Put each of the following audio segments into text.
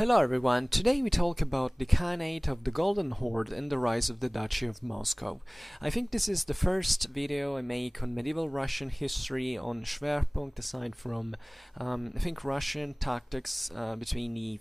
Hello everyone, today we talk about the Khanate of the Golden Horde and the rise of the Duchy of Moscow. I think this is the first video I make on medieval Russian history on Schwerpunkt aside from, um, I think, Russian tactics uh, between the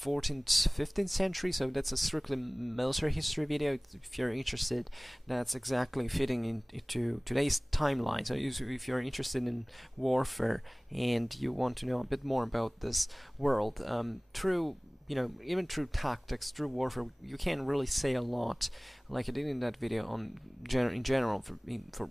14th, 15th century, so that's a strictly military history video. If you're interested, that's exactly fitting in, into today's timeline. So if you're interested in warfare and you want to know a bit more about this world, um, through you know, even through tactics, through warfare, you can't really say a lot, like I did in that video on gen in general for in, for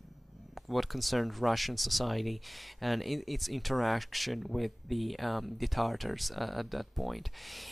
what concerned Russian society and in its interaction with the um, the Tartars uh, at that point.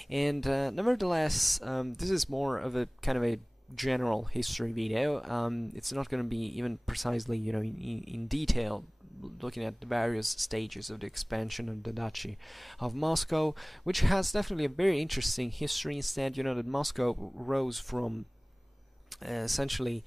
And uh, nevertheless, um, this is more of a kind of a general history video. Um, it's not going to be even precisely, you know, in, in detail looking at the various stages of the expansion of the Duchy of Moscow, which has definitely a very interesting history. Instead, you know that Moscow rose from uh, essentially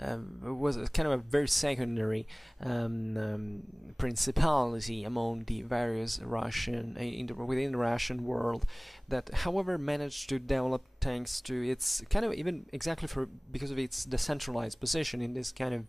um, was kind of a very secondary um, um, principality among the various Russian uh, the, within the Russian world that, however, managed to develop thanks to its kind of even exactly for because of its decentralized position in this kind of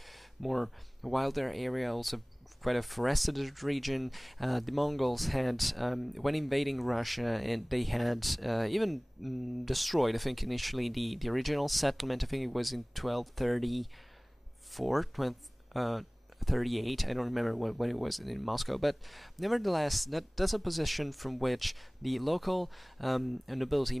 more wilder area, also quite a forested region. Uh, the Mongols had, um, when invading Russia, and they had uh, even mm, destroyed, I think, initially the, the original settlement. I think it was in 1234, 12, uh, 38. I don't remember when, when it was in Moscow, but nevertheless, that, that's a position from which the local um, nobility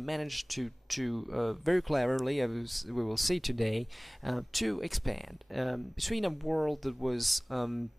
managed to to uh, very cleverly, as we will see today, uh, to expand um, between a world that was um,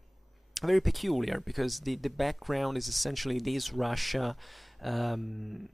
very peculiar because the, the background is essentially this Russia um,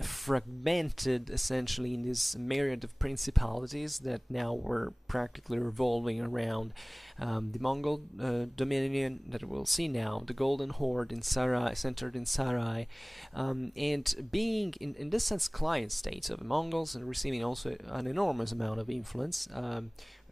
fragmented essentially in this myriad of principalities that now were practically revolving around um, the Mongol uh, dominion that we'll see now, the Golden Horde in Sarai, centered in Sarai, um, and being in, in this sense client states of the Mongols and receiving also an enormous amount of influence.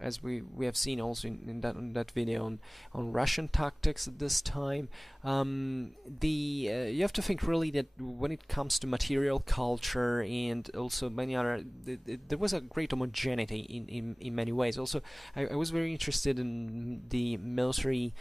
As we, we have seen also in, in that in that video on, on Russian tactics at this time. Um, the uh, you have to think really that when it comes to material culture and also many other, th th there was a great homogeneity in, in, in many ways. Also, I, I was very interested in the military.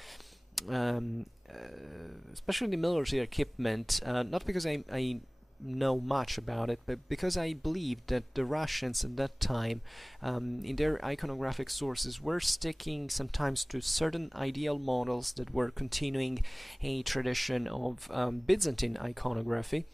Um, uh, especially the military equipment, uh, not because I, I know much about it, but because I believe that the Russians at that time, um, in their iconographic sources, were sticking sometimes to certain ideal models that were continuing a tradition of um, Byzantine iconography.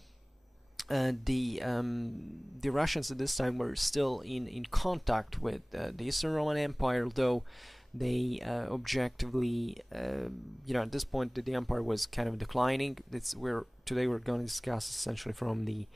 Uh, the um, the Russians at this time were still in in contact with uh, the Eastern Roman Empire, although they uh, objectively, uh, you know, at this point the, the, empire was kind of declining. It's we're today we're going to discuss essentially from the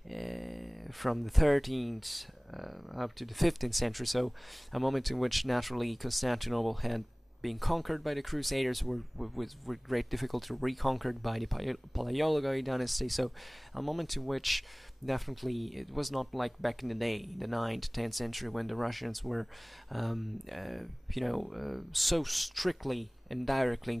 uh, from the 13th uh, up to the 15th century. So a moment in which naturally Constantinople had been conquered by the Crusaders, were with, with great difficulty reconquered by the Palaiologoi dynasty. So a moment in which definitely it was not like back in the day the 9th 10th century when the Russians were um, uh, you know uh, so strictly and directly in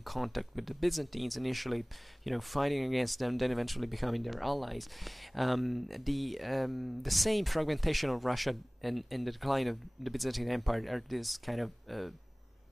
contact with the Byzantines initially you know fighting against them then eventually becoming their allies um, the um, the same fragmentation of Russia and, and the decline of the Byzantine Empire are these kind of uh,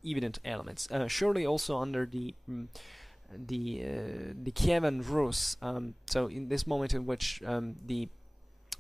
evident elements uh, surely also under the mm, the uh, the Kievan Rus. Um, so in this moment in which um, the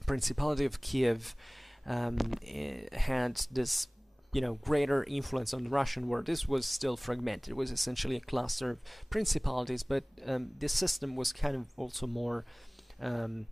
Principality of Kiev um, eh, had this you know greater influence on the Russian world. This was still fragmented. It was essentially a cluster of principalities, but um, this system was kind of also more. Um,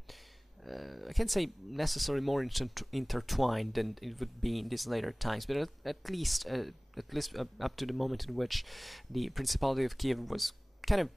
uh, I can't say necessarily more inter intertwined than it would be in these later times, but at, at least uh, at least up to the moment in which the Principality of Kiev was kind of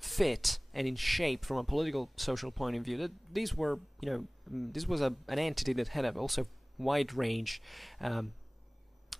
fit and in shape from a political social point of view. That these were you know mm, this was a, an entity that had a also wide range um,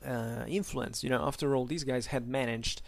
uh, influence. You know after all these guys had managed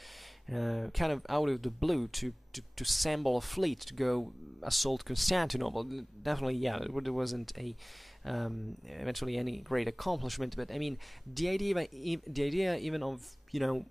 uh, kind of out of the blue to, to, to assemble a fleet to go assault Constantinople. Definitely yeah it wasn't a um, eventually any great accomplishment. But I mean the idea the idea even of you know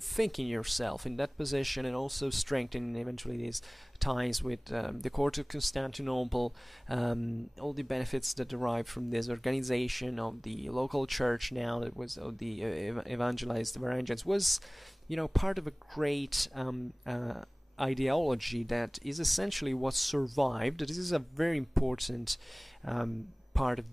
thinking yourself in that position and also strengthening eventually these ties with um, the court of Constantinople, um, all the benefits that derive from this organization of the local church now that was of the uh, evangelized Varangians was, you know, part of a great um, uh, ideology that is essentially what survived. This is a very important um, part of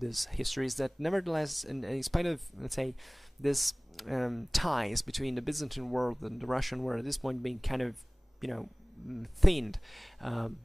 this history. Is that nevertheless, in, in spite of let's say this um, ties between the Byzantine world and the Russian world at this point being kind of, you know, mm, thinned um,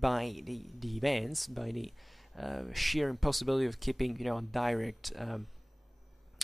by the the events, by the uh, sheer impossibility of keeping, you know, direct um,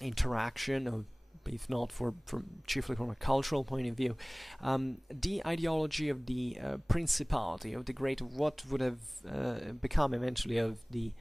interaction of if not for from chiefly from a cultural point of view, um, the ideology of the uh, principality of the great what would have uh, become eventually of the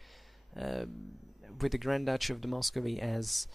um, with the Grand Duchy of the as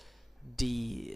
the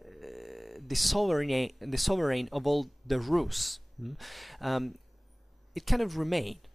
uh, the sovereign the sovereign of all the Rus. Mm? Um, it kind of remained.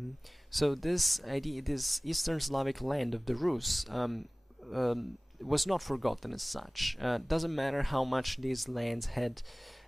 Mm? So this idea, this Eastern Slavic land of the Rus, um, um, was not forgotten as such. Uh, doesn't matter how much these lands had.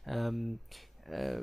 Um, uh,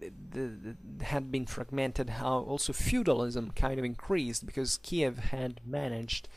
the, the, had been fragmented, how also feudalism kind of increased because Kiev had managed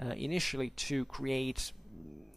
uh, initially to create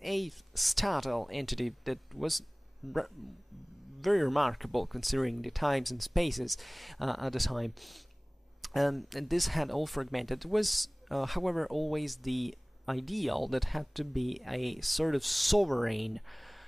a statile entity that was re very remarkable considering the times and spaces uh, at the time. Um, and this had all fragmented. It was, uh, however, always the ideal that had to be a sort of sovereign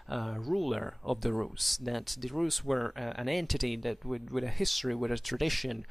uh, ruler of the Rus. That the Rus were uh, an entity that with, with a history, with a tradition,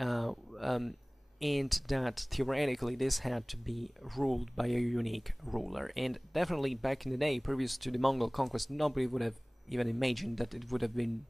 uh, um, and that theoretically this had to be ruled by a unique ruler. And definitely back in the day, previous to the Mongol conquest, nobody would have even imagined that it would have been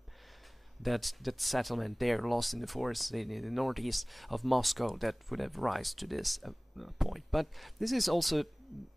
that that settlement there lost in the forest in, in the northeast of Moscow that would have rise to this uh, point. But this is also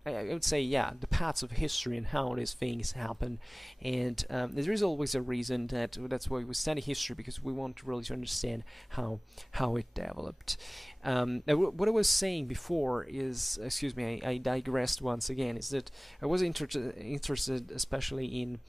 I would say, yeah, the paths of history and how these things happen, and um, there is always a reason that that's why we study history because we want really to understand how how it developed. Um, what I was saying before is, excuse me, I, I digressed once again. Is that I was inter interested, especially in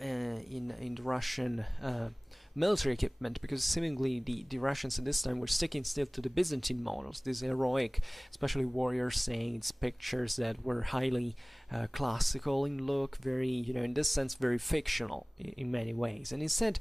uh, in in the Russian. Uh, military equipment because seemingly the, the Russians at this time were sticking still to the Byzantine models, these heroic, especially warrior saints, pictures that were highly uh, classical in look, very, you know, in this sense, very fictional in, in many ways. And instead,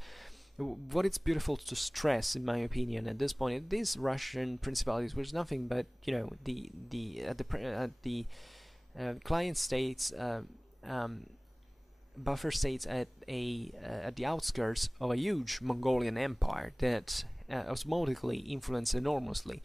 what it's beautiful to stress, in my opinion, at this point, these Russian principalities was nothing but, you know, the the at the at the uh, client states. Uh, um, buffer states at a uh, at the outskirts of a huge Mongolian empire that uh, osmotically influenced enormously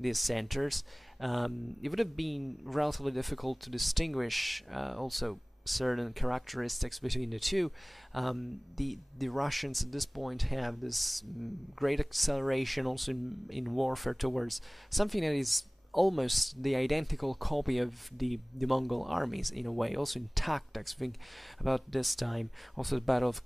these centers. Um, it would have been relatively difficult to distinguish uh, also certain characteristics between the two. Um, the the Russians at this point have this mm, great acceleration also in, in warfare towards something that is almost the identical copy of the, the Mongol armies in a way, also in tactics. Think about this time, also the Battle of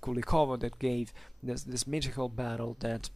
Kulikovo that gave this this mythical battle that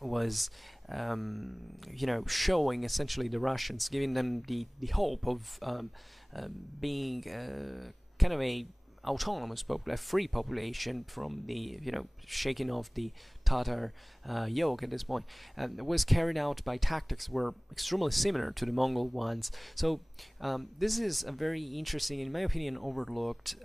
was um, you know showing essentially the Russians, giving them the the hope of um, um, being uh, kind of a autonomous population, a free population from the you know shaking off the Tatar uh, yoke at this point, and was carried out by tactics were extremely similar to the Mongol ones. So um, this is a very interesting, in my opinion, overlooked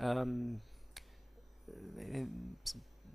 um,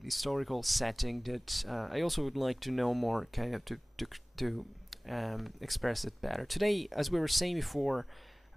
historical setting that uh, I also would like to know more, kind of to to to um, express it better. Today, as we were saying before,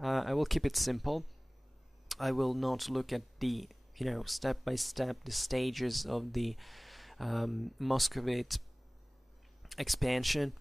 uh, I will keep it simple. I will not look at the you know step by step the stages of the um, Muscovite expansion,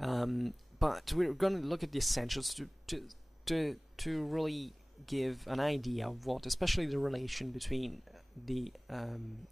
um, but we're going to look at the essentials to to to to really give an idea of what, especially the relation between the um,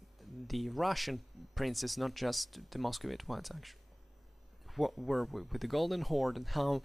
the Russian princes, not just the Muscovite ones, actually, what were with the Golden Horde and how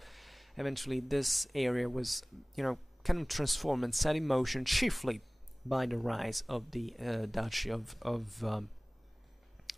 eventually this area was, you know, kind of transformed and set in motion chiefly by the rise of the uh, Duchy of of um,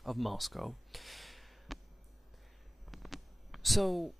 of Moscow. So,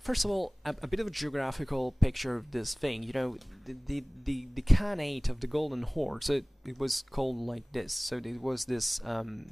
first of all, a, a, bit of a geographical picture of this thing. You know, the the the, the Khanate of the Golden Horde. So it, it was called like this. So it was this, um,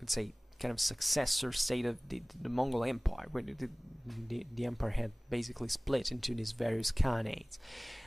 let's say, kind of successor state of the, the Mongol Empire, where the, the, the, empire had basically split into these various khanates.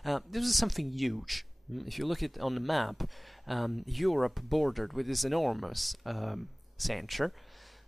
Uh, this was something huge. Mm, if you look at on the map, um, Europe bordered with this enormous um, center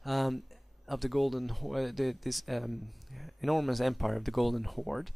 um, of the Golden uh, the, this um, enormous empire of the Golden Horde.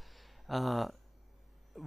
Uh,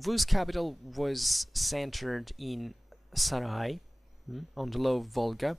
Whose capital was centered in Sarai, mm, on the low Volga,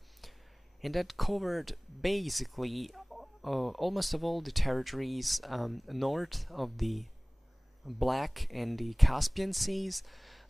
and that covered basically uh, almost of all the territories um, north of the Black and the Caspian Seas,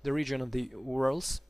the region of the Urals,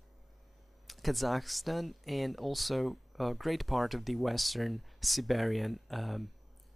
Kazakhstan, and also a great part of the western Siberian um,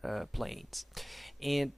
uh, plains. And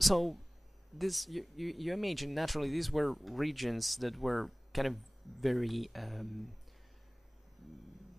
so this you, you, you imagine naturally these were regions that were kind of very um,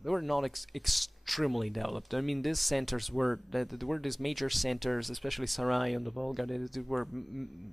they were not ex extremely developed. I mean, these centers were there were these major centers, especially Sarai on the Volga. They, were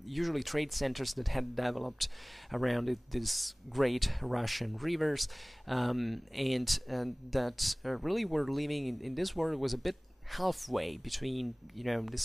usually trade centers that had developed around it, these great Russian rivers, um, and and that uh, really were living in, in this world was a bit halfway between you know the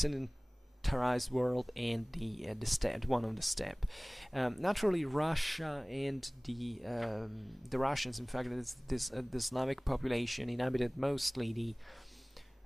militarized world and the uh, the steppe, one on the step. Um, naturally, Russia and the um, the Russians, in fact, this this uh, the Slavic population inhabited mostly the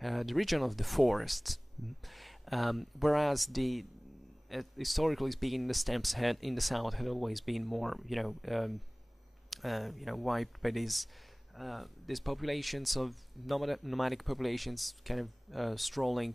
uh, the region of the forests, mm. um, whereas the uh, historically speaking, the steppes had in the south had always been more, you know, um, uh, you know, wiped by these. Uh, these populations of nomadic, nomadic populations kind of uh, strolling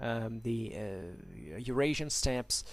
um, the uh, Eurasian steppes,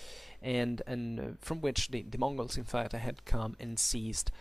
and and uh, from which the, the Mongols, in fact, had come and seized.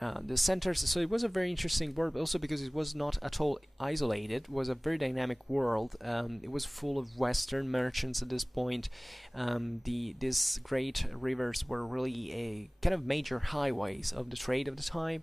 Uh, the centers, so it was a very interesting world, also because it was not at all isolated. It was a very dynamic world. Um, it was full of Western merchants at this point. Um, the these great rivers were really a kind of major highways of the trade of the time.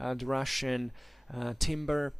Uh, the Russian uh, timber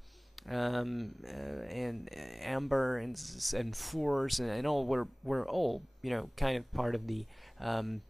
um, uh, and uh, amber and and furs and, and, all were were all you know kind of part of the um,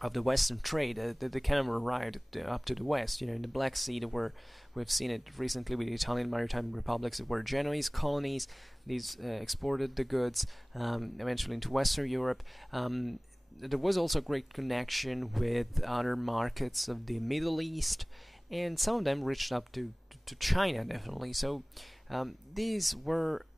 of the Western trade uh, that, kind of arrived up to the west. You know, in the Black Sea, there were we've seen it recently with the Italian maritime republics. There were Genoese colonies. These uh, exported the goods um, eventually into Western Europe. Um, there was also a great connection with other markets of the Middle East, and some of them reached up to to China definitely. So um, these were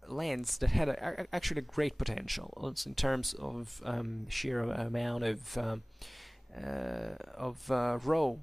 lands that had a, a, actually a great potential in terms of um, sheer amount of um, uh, of uh, raw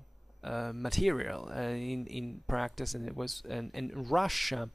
uh, material uh, in in practice, and it was and, and Russia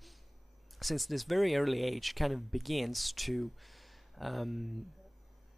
since this very early age kind of begins to um,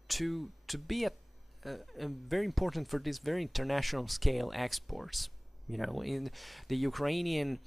to to be a, a, very important for these very international scale exports you know, in the Ukrainian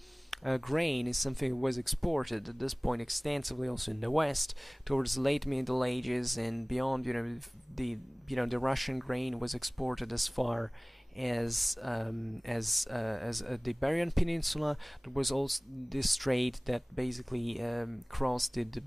uh, grain is something that was exported at this point extensively also in the West towards late Middle Ages and beyond. You know, the you know the Russian grain was exported as far as um, as uh, as uh, the Iberian Peninsula. There was also this trade that basically um, crossed the, the,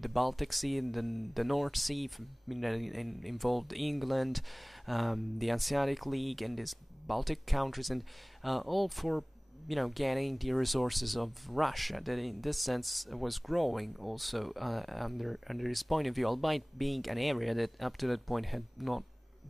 the Baltic Sea and then the North Sea, from, you know, and involved England, um, the Hanseatic League, and these Baltic countries, and uh, all for you know getting the resources of Russia that in this sense was growing also uh, under under his point of view, albeit being an area that up to that point had not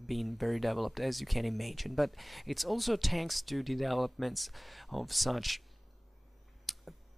been very developed as you can imagine. But it's also thanks to the developments of such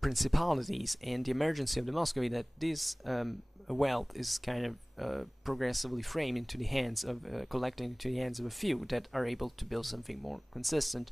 principalities and the emergency of the Muscovy that this um, wealth is kind of uh, progressively framed into the hands of uh, collected into the hands of a few that are able to build something more consistent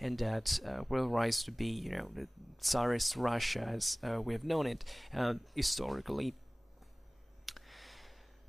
and that uh, will rise to be you know the Tsarist Russia as uh, we have known it um, historically.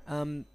Um,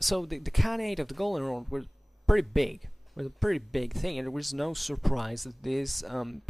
so the, the Khanate of the Golden Horde was pretty big was a pretty big thing and there was no surprise that these um,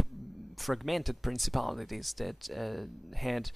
fragmented principalities that uh, had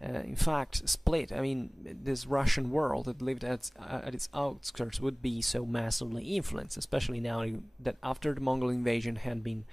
in fact split. I mean, this Russian world that lived at, uh, at its outskirts would be so massively influenced, especially now that after the Mongol invasion had been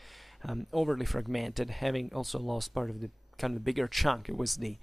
um, overly fragmented, having also lost part of the kind of the bigger chunk. It was the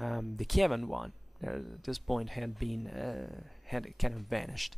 um, the Kievan one. at this point had been uh, had kind of vanished.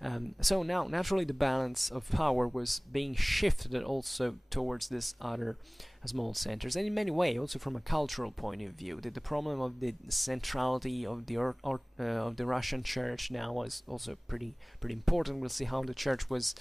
Um, so now, naturally, the balance of power was being shifted also towards these other small centers, and in many ways, also from a cultural point of view, the, the problem of the centrality of the or, or, uh, of the Russian Church now was also pretty pretty important. We'll see how the Church was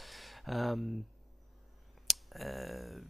um, uh,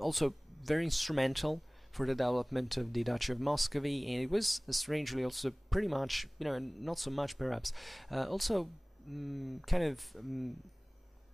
also very instrumental for the development of the Duchy of Muscovy, and it was strangely also pretty much, you know, not so much perhaps, uh, also um, kind of um,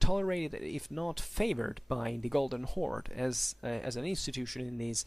tolerated, if not favored, by the Golden Horde as uh, as an institution in these.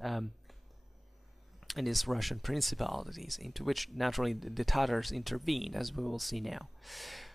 Um, in these Russian principalities, into which naturally the, the Tatars intervened, as we will see now.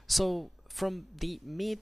So, from the mid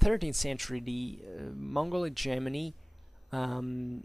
13th century, the uh, Mongol hegemony um,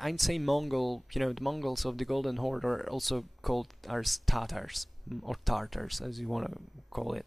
I'd say Mongol, you know, the Mongols of the Golden Horde are also called as Tatars, mm, or Tartars, as you want to call it.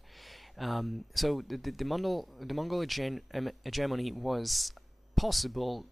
Um, so the, the, the, Mongol, the Mongol hegemony was possible,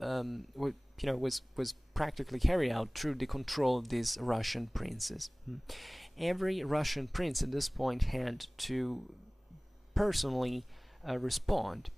um, you know, was, was practically carried out through the control of these Russian princes. Mm. Every Russian prince at this point had to personally uh, respond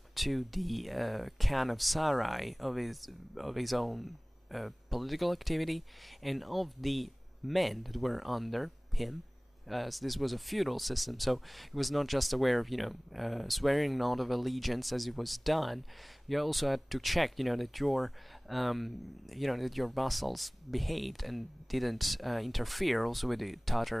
to the uh, Khan of Sarai of his of his own uh, political activity and of the men that were under him. As this was a feudal system, so he was not just aware of you know uh, swearing not of allegiance as it was done. You also had to check you know that your um, you know that your vassals behaved and didn't uh, interfere also with the Tatar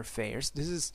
affairs. This is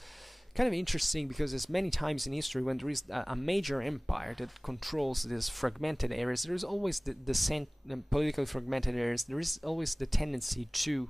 kind of interesting because there's many times in history when there is a, a major empire that controls these fragmented areas, there is always the, the, cent- politically fragmented areas, there is always the tendency to,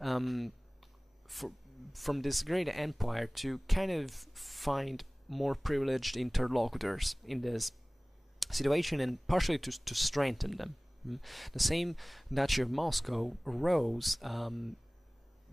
um, for, from this great empire, to kind of find more privileged interlocutors in this situation and partially to, to strengthen them. Mm. The same Duchy of Moscow arose um,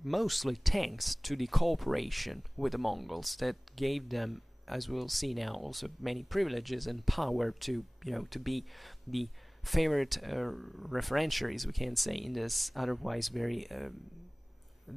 mostly thanks to the cooperation with the Mongols that gave them, as we'll see now, also many privileges and power to, you know, to be the favorite uh, referentiaries, we can say, in this otherwise very um,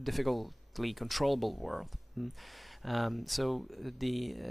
difficultly controllable world. Mm. Um, so the uh,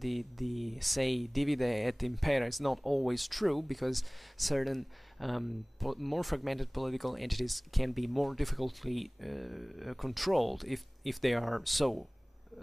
the the say divide et impera is not always true because certain um, more fragmented political entities can be more difficultly uh, controlled if if they are so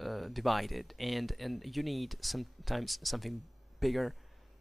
uh, divided, and and you need sometimes something bigger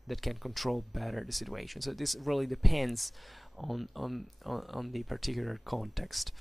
that can control better the situation. So this really depends on on on, on the particular context,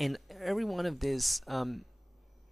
and every one of these um,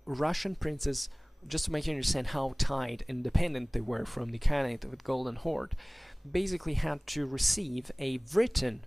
Russian princes. Just to make you understand how tied and dependent they were from the Khanate of the Golden Horde, basically had to receive a written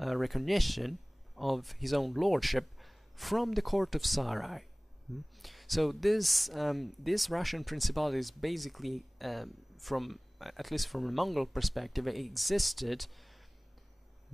uh, recognition of his own lordship from the court of Sarai. Hmm? So this um, this Russian principality is basically, um, from at least from a Mongol perspective, existed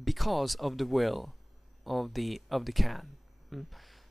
because of the will of the of the Khan. Hmm?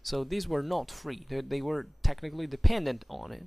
So these were not free; they, they, were technically dependent on it,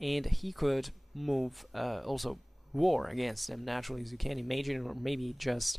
and he could move uh, also war against them naturally as you can. Imagine or maybe just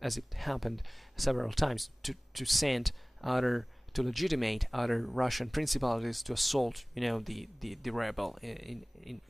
as it happened several times to, to send other to legitimate other Russian principalities to assault you know the, the, the rebel in in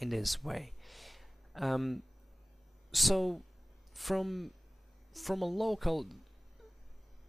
in this way. Um, so from from a local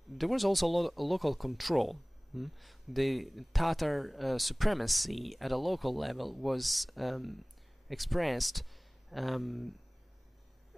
there was also a, lo a local control hmm? the Tatar uh, supremacy at a local level was um, expressed, um,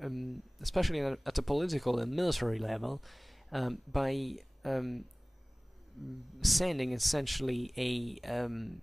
um, especially at, the political and military level, um, by um, sending essentially a um,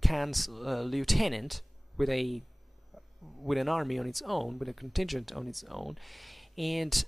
Khan's uh, lieutenant with a with an army on its own, with a contingent on its own, and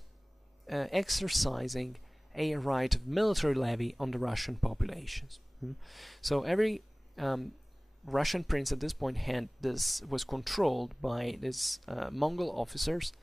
uh, exercising a right of military levy on the Russian populations. Mm. So every um, Russian prince at this point had this was controlled by this uh, Mongol officers,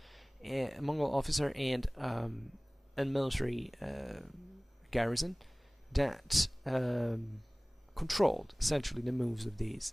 uh, Mongol officer and um, a military uh, garrison that um, controlled essentially the moves of these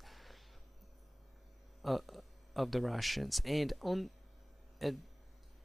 uh, of the Russians, and on and,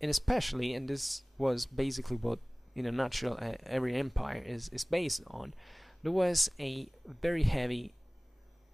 and especially, and this was basically what in a nutshell, uh, every empire is, is based on, there was a very heavy,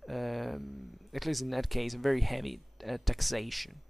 um, at least in that case, a very heavy uh, taxation.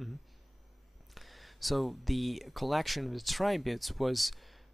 Mm -hmm. So the collection of the tributes was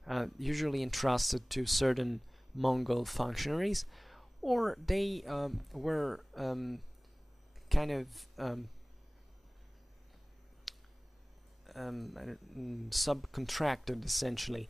uh, usually entrusted to certain Mongol functionaries, or they um, were um, kind of um, mm, subcontracted essentially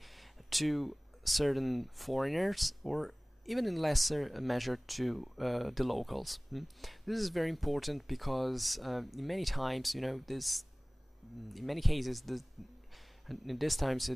to certain foreigners or even in lesser measure to uh, the locals. Hmm? This is very important because uh, in many times, you know, this, in many cases, the, in this times,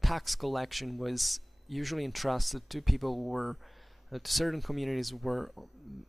tax collection was usually entrusted to people who were certain communities were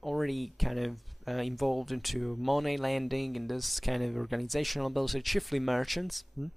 already kind of uh, involved into money lending and this kind of organizational ability, chiefly merchants. Mm?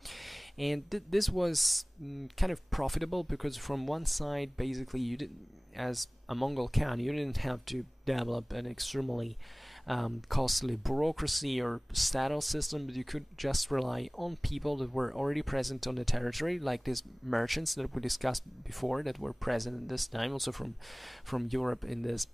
And th this was mm, kind of profitable because from one side, basically, you did, as a Mongol Khan, you didn't have to develop an extremely um, costly bureaucracy or status system, but you could just rely on people that were already present on the territory, like these merchants that we discussed before that were present at this time, also from from Europe in this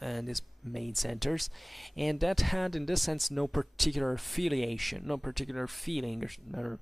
and these main centers. And that had in this sense no particular affiliation no particular feeling or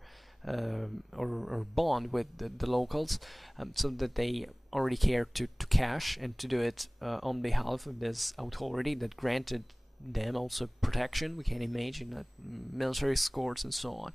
um, or, or, bond with the, the locals um, so that they already care to, to cash and to do it uh, on behalf of this authority that granted them also protection. We can imagine uh, military escorts and so on.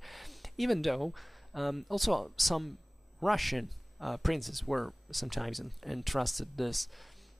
Even though um, also some Russian uh, princes were sometimes entrusted this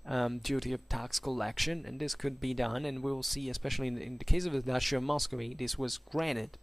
um, duty of tax collection and this could be done and we will see especially in the, in the case of the Duchy of Muscovy this was granted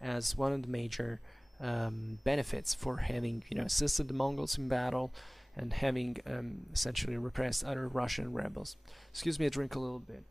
as one of the major um, benefits for having you know assisted the Mongols in battle and having um, essentially repressed other Russian rebels. Excuse me, I drink a little bit.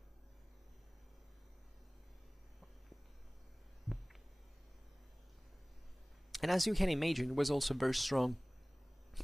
And as you can imagine, it was also very strong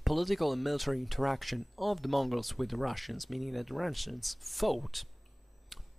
political and military interaction of the Mongols with the Russians, meaning that the Russians fought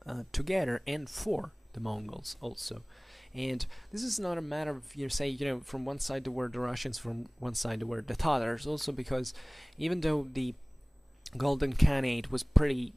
uh, together and for the Mongols also. And this is not a matter of you say you know from one side there were the Russians, from one side there were the Tatars. Also because even though the Golden Khanate was pretty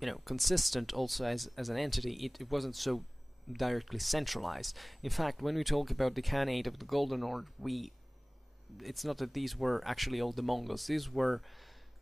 you know consistent also as as an entity, it, it wasn't so directly centralized. In fact, when we talk about the Khanate of the Golden Horde, we it's not that these were actually all the Mongols. These were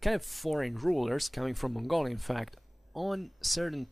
kind of foreign rulers coming from Mongolia, in fact, on certain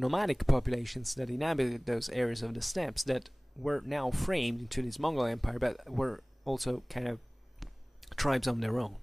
nomadic populations that inhabited those areas of the steppes that were now framed into this Mongol Empire, but were also kind of tribes on their own.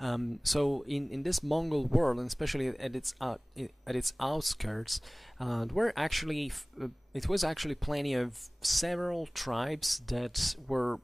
Um, so in, in this Mongol world, and especially at its out, at its outskirts, uh, were actually uh, it was actually plenty of several tribes that were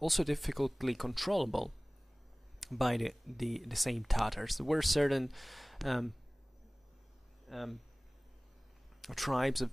also difficultly controllable by the the, the same Tatars. There were certain um, um, tribes of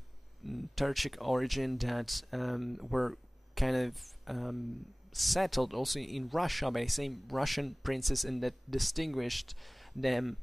Turkic origin that um, were kind of um, settled also in Russia by the same Russian princes and that distinguished them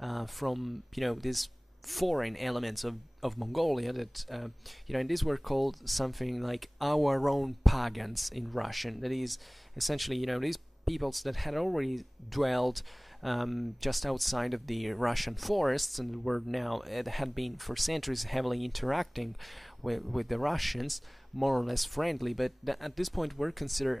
uh, from you know these foreign elements of, of Mongolia that uh, you know and these were called something like our own pagans in Russian. That is essentially you know these peoples that had already dwelled um, just outside of the Russian forests and were now it had been for centuries heavily interacting with, with the Russians more or less friendly but at this point were considered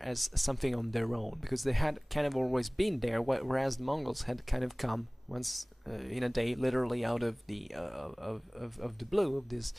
as something on their own because they had kind of always been there whereas the Mongols had kind of come once uh, in a day literally out of the uh, of, of, of the blue of this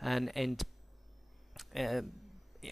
and and uh,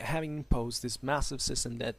having imposed this massive system that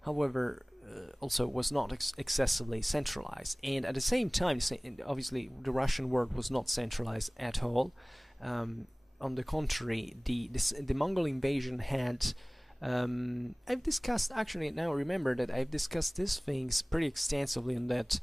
however uh, also was not ex excessively centralized. And at the same time, obviously, the Russian world was not centralized at all. Um, on the contrary, the the Mongol invasion had. Um, I've discussed actually now remember that I've discussed these things pretty extensively in that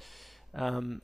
um,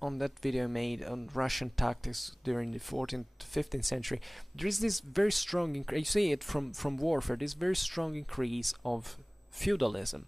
on that video made on Russian tactics during the 14th to 15th century. There is this very strong increase. you see it from from warfare. This very strong increase of feudalism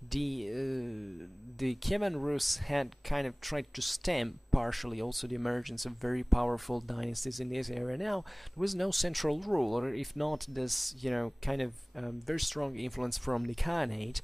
the uh, the Kievan Rus had kind of tried to stem partially also the emergence of very powerful dynasties in this area. Now there was no central rule, or if not, this you know kind of um, very strong influence from the Khanate,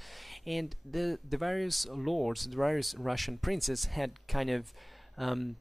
and the the various lords, the various Russian princes had kind of um,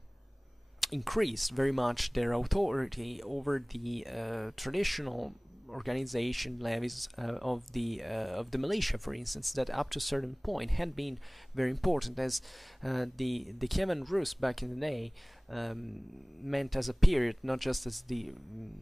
increased very much their authority over the uh, traditional organization levies uh, of the uh, of the militia, for instance, that up to a certain point had been very important, as uh, the the Kievan Rus back in the day um, meant as a period, not just as the,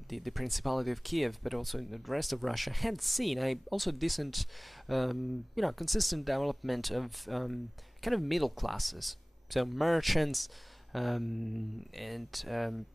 the, the Principality of Kiev, but also in the rest of Russia, had seen a also decent, um, you know, consistent development of um, kind of middle classes, so merchants um, and um,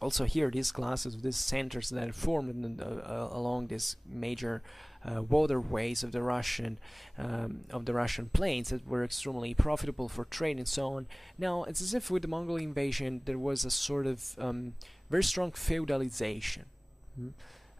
also here these classes, these centers that formed uh, uh, along these major uh, waterways of the Russian um, of the Russian plains that were extremely profitable for trade and so on. Now it's as if with the Mongol invasion there was a sort of um, very strong feudalization. Mm.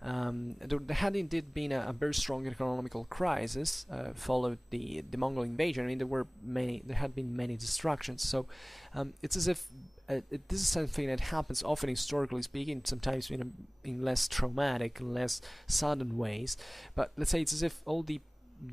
Um, there had indeed been a, a, very strong economical crisis uh, followed the the Mongol invasion. I mean, there were many, there had been many destructions. So um, it's as if uh, this is something that happens often historically speaking, sometimes in, a, in less traumatic, less sudden ways. But let's say it's as if all the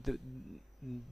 the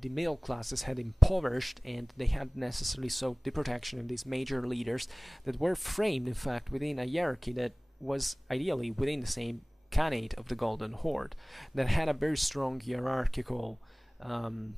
the middle classes had impoverished and they had necessarily sought the protection of these major leaders that were framed in fact within a hierarchy that was ideally within the same Khanate of the Golden Horde that had a very strong hierarchical um,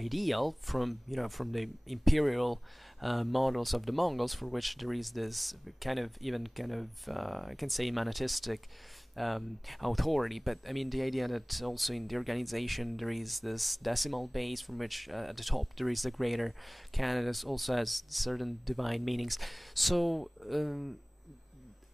ideal from you know from the imperial uh, models of the Mongols for which there is this kind of even kind of uh, I can say monotheistic um, authority. But I mean the idea that also in the organization there is this decimal base from which uh, at the top there is the greater Canada also has certain divine meanings. So um,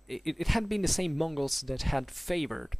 it, it had been the same Mongols that had favored,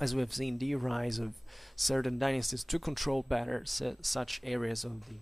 as we have seen, the rise of certain dynasties to control better such areas of the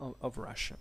of, Russia.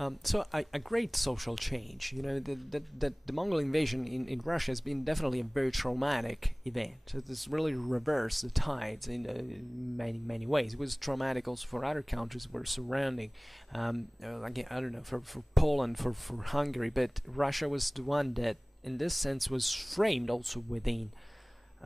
Um, so a, a, great social change. You know, the, the, the, the, Mongol invasion in, in Russia has been definitely a very traumatic event. It's really reversed the tides in, uh, in many many ways. It was traumatic also for other countries were surrounding. Um, uh, again, I don't know for, for Poland, for for Hungary, but Russia was the one that, in this sense, was framed also within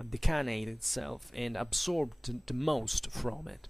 the Khanate itself and absorbed the, most from it.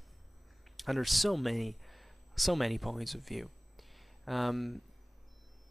Under so many, so many points of view. Um,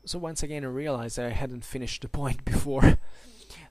so once again I realized I hadn't finished the point before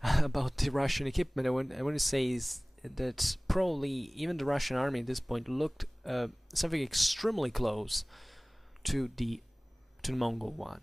about the Russian equipment. I want, I want to say is that probably even the Russian army at this point looked uh, something extremely close to the to the Mongol one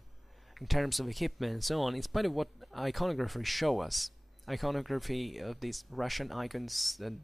in terms of equipment and so on, in spite of what iconography show us. Iconography of these Russian icons and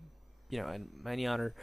you know and many other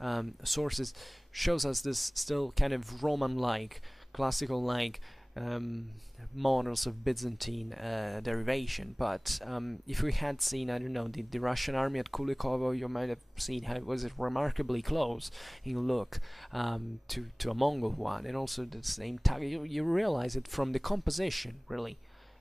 um, sources shows us this still kind of Roman-like classical like um, models of Byzantine uh, derivation. But um, if we had seen, I don't know, the, the Russian army at Kulikovo, you might have seen how it was remarkably close in look um, to to a Mongol one, and also the same tag. You, you realize it from the composition, really.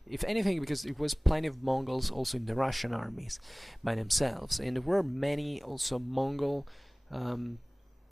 If anything, because it was plenty of Mongols also in the Russian armies by themselves, and there were many also Mongol, um,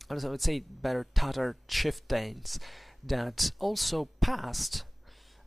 I would say better Tatar chieftains that also passed,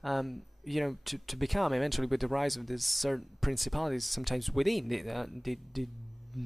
um, you know, to, to become eventually with the rise of these certain principalities, sometimes within the, uh, the, the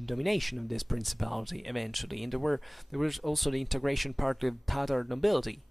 domination of this principality eventually. And there were there was also the integration part of Tatar nobility.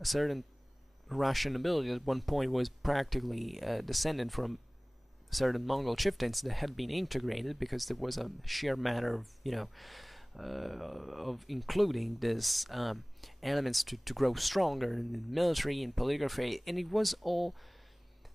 A certain Russian nobility at one point was practically uh, descended from certain Mongol chieftains that had been integrated because there was a sheer matter of you know uh, of including these um, elements to, to grow stronger in the military and polygraphy. And it was all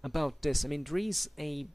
about this. I mean there is a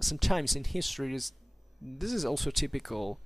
sometimes in history is this is also typical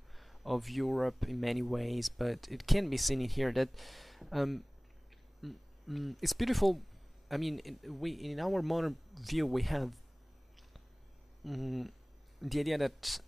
of Europe in many ways but it can be seen in here that um, mm, it's beautiful I mean in, we in our modern view we have mm, the idea that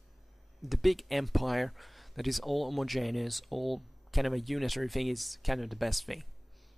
the big empire that is all homogeneous, all kind of a unitary thing is kind of the best thing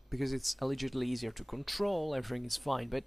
because it's allegedly easier to control, everything is fine. But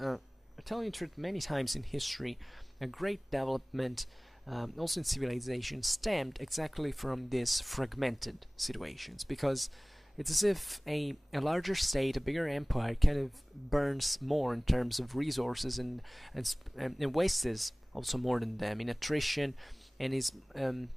uh, I tell you the truth, many times in history, a great development um, also in civilization, stemmed exactly from these fragmented situations because it's as if a, a larger state, a bigger empire, kind of burns more in terms of resources and and, and wastes also more than them in attrition, and is um,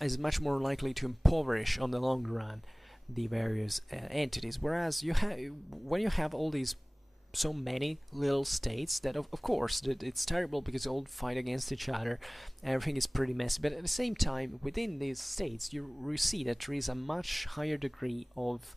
is much more likely to impoverish on the long run the various uh, entities. Whereas you have when you have all these so many little states that of, of course it's terrible because they all fight against each other everything is pretty messy but at the same time within these states you, you see that there is a much higher degree of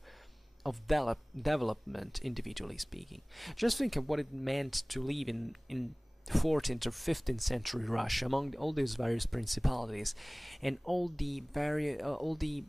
of develop, development individually speaking. Just think of what it meant to live in in 14th or 15th century Russia among all these various principalities and all the vari- uh, all the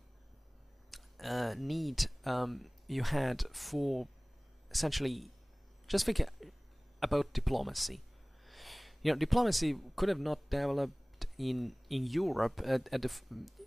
uh, need um, you had for essentially just think about diplomacy. You know, diplomacy could have not developed in in Europe at, at the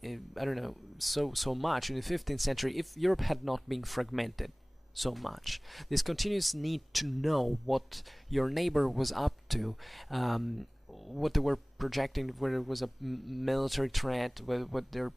uh, I don't know so so much in the 15th century if Europe had not been fragmented so much. This continuous need to know what your neighbor was up to, um, what they were projecting, whether it was a military threat, whether, what their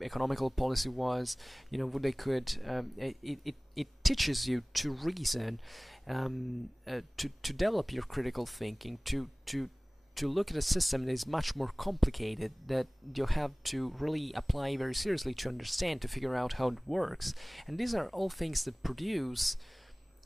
economical policy was, you know, what they could. Um, it, it, it teaches you to reason, um, uh, to, to develop your critical thinking, to, to, to look at a system that is much more complicated that you have to really apply very seriously to understand to figure out how it works. And these are all things that produce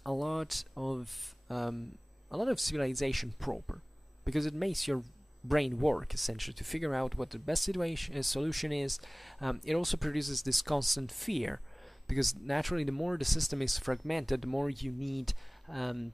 a lot of um, a lot of civilization proper because it makes your brain work essentially to figure out what the best situation uh, solution is. Um, it also produces this constant fear because naturally the more the system is fragmented the more you need um,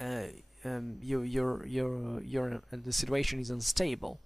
uh, um, you, your your your uh, the situation is unstable,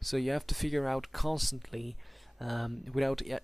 so you have to figure out constantly, um, without uh,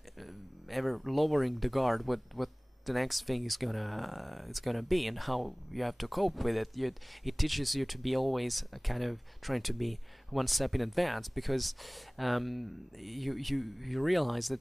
ever lowering the guard, what what the next thing is gonna uh, is gonna be and how you have to cope with it. You, it teaches you to be always kind of trying to be one step in advance because um, you you you realize that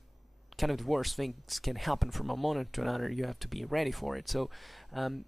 kind of the worst things can happen from a moment to another. You have to be ready for it. So um,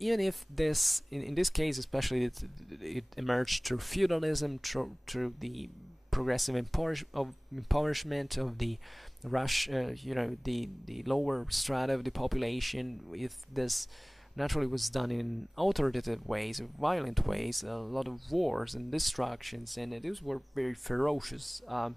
even if this, in, in this case especially, it, it emerged through feudalism, through, through the progressive impoverish of impoverishment of the rush, uh, you know, the the lower strata of the population. If this naturally was done in authoritative ways, violent ways, a lot of wars and destructions, and these were very ferocious um,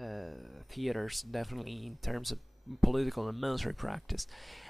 uh, theaters, definitely in terms of political and military practice.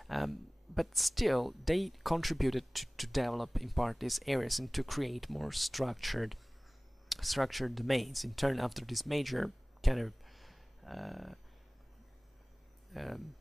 Um, but still they contributed to, to develop in part these areas and to create more structured structured domains in turn after this major kind of uh, um,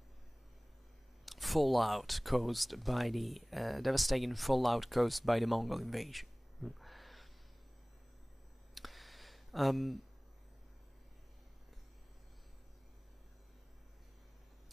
fallout caused by the uh, devastating fallout caused by the Mongol invasion. Um,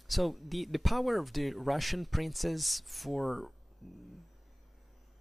So the the power of the Russian princes for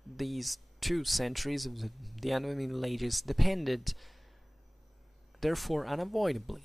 these two centuries of the, the end of the Middle Ages depended, therefore, unavoidably,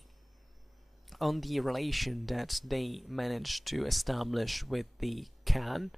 on the relation that they managed to establish with the Khan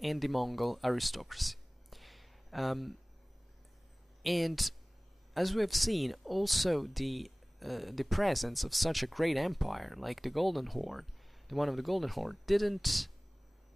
and the Mongol aristocracy. Um, and as we have seen, also the uh, the presence of such a great empire like the Golden Horde the one of the Golden Horde, didn't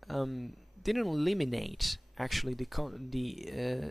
um, didn't eliminate actually the the uh,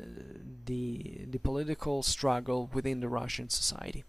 the the political struggle within the Russian society.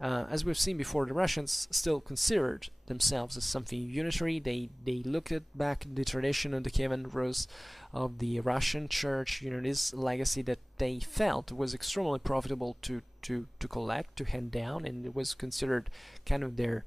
Uh, as we've seen before, the Russians still considered themselves as something unitary. They they looked at back the tradition of the Kievan Rus of the Russian Church. You know this legacy that they felt was extremely profitable to to to collect, to hand down, and it was considered kind of their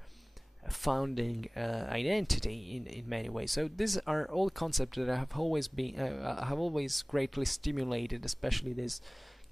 founding uh, identity in, in many ways. So these are all concepts that I have always been uh, uh, have always greatly stimulated, especially this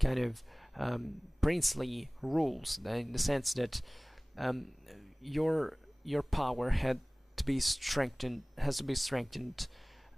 kind of um, princely rules, in the sense that um, your your power had to be strengthened, has to be strengthened.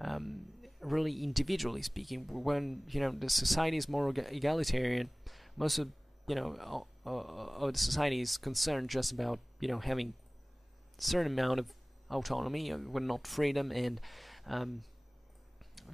Um, really individually speaking when you know the society is more egalitarian most of you know uh, of the society is concerned just about you know having certain amount of autonomy, uh, when not freedom and um,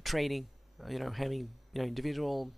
trading, uh, you know, having you know individual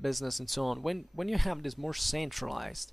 business and so on. When when you have this more centralized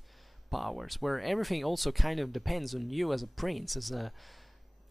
powers, where everything also kind of depends on you as a prince, as a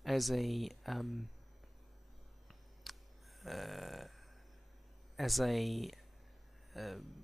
as a um, uh, as a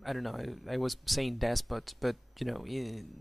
I don't know. I, I, was saying despot, but you know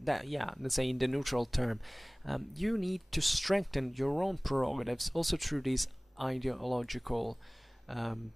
that yeah. Let's say in the neutral term, um, you need to strengthen your own prerogatives also through these ideological um,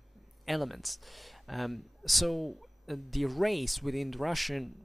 elements. Um, so uh, the race within the Russian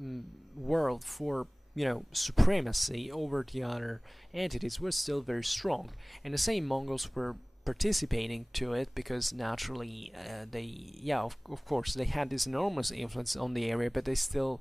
mm, world for you know supremacy over the other entities was still very strong, and the same Mongols were participating to it because naturally uh, they yeah of, of course they had this enormous influence on the area but they still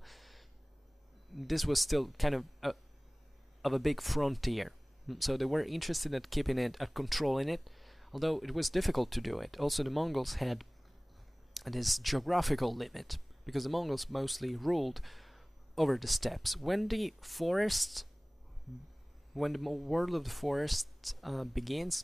this was still kind of a, of a big frontier. Mm, so they were interested in keeping it at controlling it although it was difficult to do it. Also the Mongols had this geographical limit because the Mongols mostly ruled over the steppes. When the forest when the world of the forest uh, begins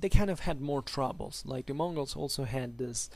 they kind of had more troubles. Like the Mongols also had this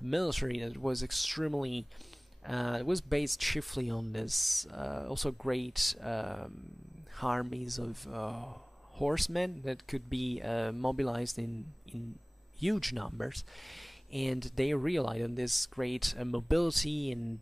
military that was extremely uh, it was based chiefly on this uh, also great um, armies of uh, horsemen that could be uh, mobilized in in huge numbers and they relied on this great uh, mobility and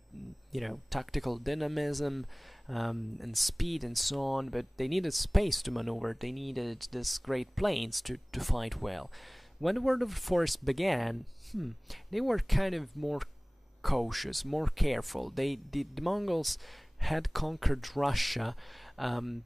you know tactical dynamism um, and speed and so on, but they needed space to maneuver. They needed these great plains to, to fight well. When the World of the Forest began, hmm, they were kind of more cautious, more careful. They the, the Mongols had conquered Russia, um,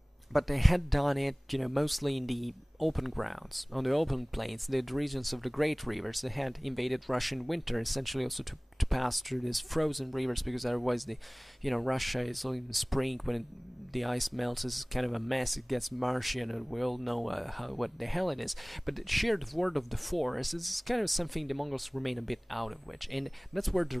but they had done it, you know, mostly in the open grounds, on the open plains, the regions of the great rivers. They had invaded Russian winter, essentially also to to pass through these frozen rivers because otherwise the you know Russia is only in spring when it, the ice melts is kind of a mess it gets marshy and we all know uh, how, what the hell it is. But the sheer word of the forest is kind of something the Mongols remain a bit out of which. And that's where the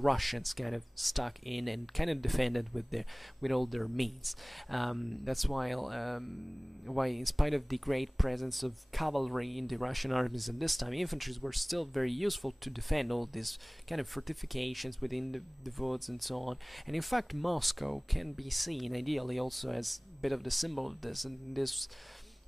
Russians kind of stuck in and kind of defended with their with all their means. Um, that's why um, why in spite of the great presence of cavalry in the Russian armies at this time infantry were still very useful to defend all these kind of fortifications within the, the woods and so on. And in fact, Moscow can be seen ideally also as a bit of the symbol of this, and this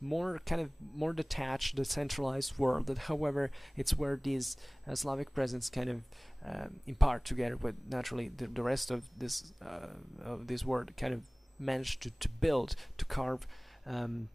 more kind of more detached, decentralized world. That, however, it's where these uh, Slavic presence kind of um, impart together with naturally the, the rest of this uh, of this world kind of managed to, to build to carve. Um,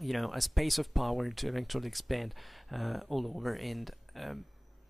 you know, a space of power to eventually expand uh, all over and um,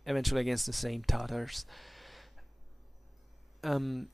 eventually against the same Tatars. Um,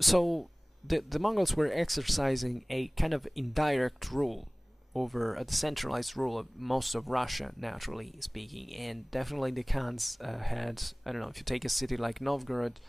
so the the Mongols were exercising a kind of indirect rule over a decentralized rule of most of Russia, naturally speaking, and definitely the Khans uh, had I don't know if you take a city like Novgorod,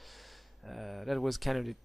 uh, that was kind of the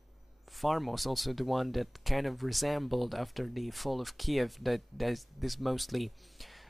foremost, also the one that kind of resembled after the fall of Kiev that that this mostly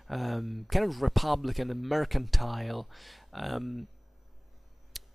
um, kind of republican and mercantile um,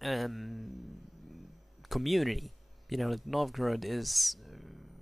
um, community. You know, Novgorod is,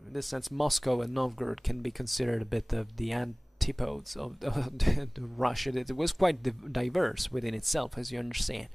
in this sense, Moscow and Novgorod can be considered a bit of the antipodes of, Russia. It was quite diverse within itself, as you understand.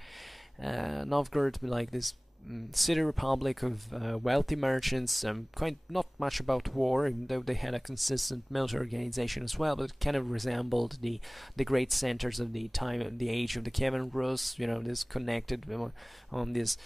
Uh, Novgorod, like this city republic of uh, wealthy merchants, um, quite not much about war, even though they had a consistent military organization as well, but kind of resembled the the great centers of the time, the age of the Kievan Rus. You know, this connected on this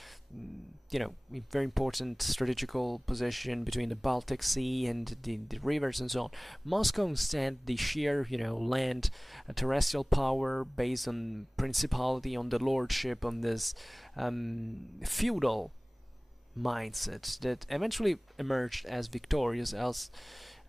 you know, very important strategical position between the Baltic Sea and the, the rivers and so on. Moscow instead, the sheer, you know, land, terrestrial power based on principality, on the lordship, on this um, feudal mindset that eventually emerged as victorious as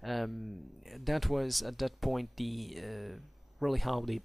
um, that was at that point the uh, really how the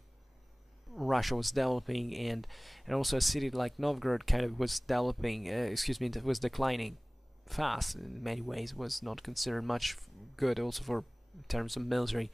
Russia was developing and and also a city like Novgorod kind of was developing uh, excuse me was declining fast. In many ways was not considered much good also for terms of military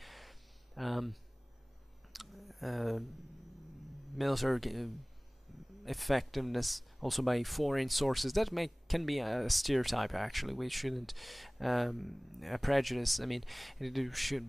um, uh, military uh, effectiveness also by foreign sources. That may can be a stereotype actually. We shouldn't um, a prejudice I mean you should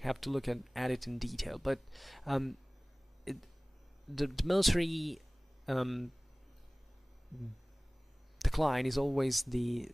have to look at, at it in detail. But um, the, the military um, decline is always the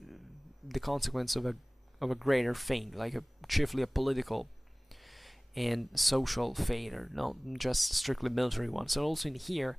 the consequence of a of a greater thing, like a chiefly a political and social failure, not just strictly military one. So also in here,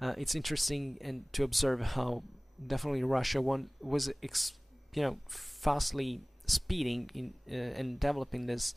uh, it's interesting and to observe how definitely Russia one was you know fastly speeding in uh, and developing this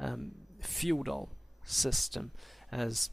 um, feudal system as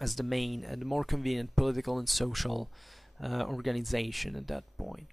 as the main and more convenient political and social uh, organization at that point.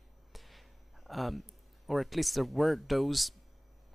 Um, or at least there were those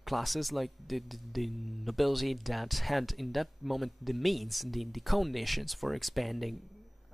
classes like the, the, the, nobility that had in that moment the means, the, the conditions for expanding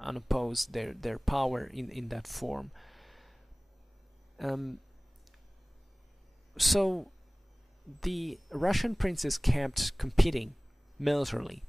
unopposed their, their power in, in that form. Um, so the Russian princes kept competing militarily,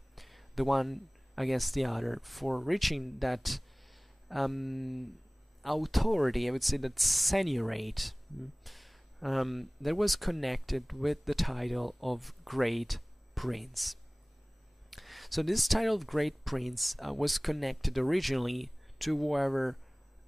the one against the other, for reaching that um, authority, I would say that seniorate, um, that was connected with the title of Great Prince. So this title of Great Prince uh, was connected originally to whoever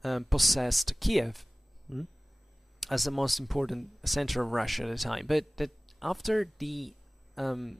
um, possessed Kiev mm, as the most important center of Russia at the time. But that after the um,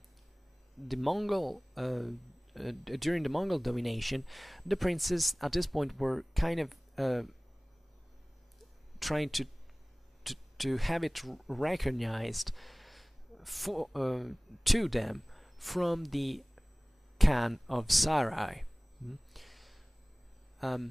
the Mongol uh, uh, during the Mongol domination, the princes at this point were kind of uh, trying to to to have it recognized for uh, to them from the Of Sarai. Mm. Um,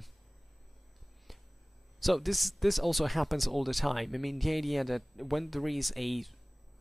so this this also happens all the time. I mean, the idea that when there is a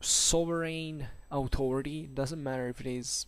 sovereign authority, doesn't matter if it is,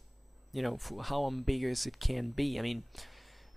you know, how ambiguous it can be. I mean,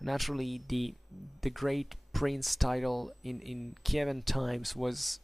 naturally, the the great prince title in in Kievan times was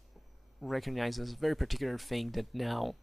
recognized as a very particular thing that now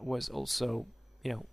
was also, you know,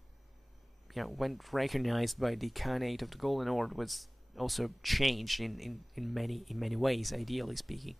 you know, when recognized by the Khanate of the Golden Horde was also changed in, in, in many in many ways, ideally speaking.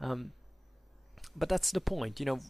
Um, but that's the point, you know.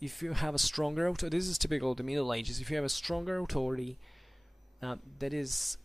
If you have a stronger authority, this is typical of the Middle Ages. If you have a stronger authority uh, that is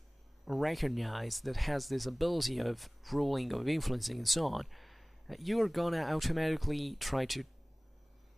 recognized, that has this ability of ruling, of influencing, and so on, uh, you are gonna automatically try to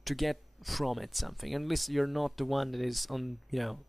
to get from it something. Least you're not the one that is on, you know,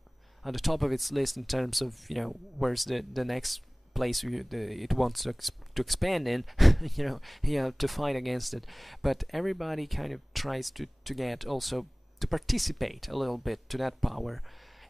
on the top of its list in terms of, you know, where's the the next place you, the, it wants to, to expand in, you know, you to fight against it. But everybody kind of tries to, to get also to participate a little bit to that power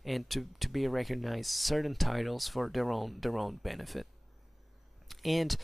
and to, to be recognized certain titles for their own their own benefit. And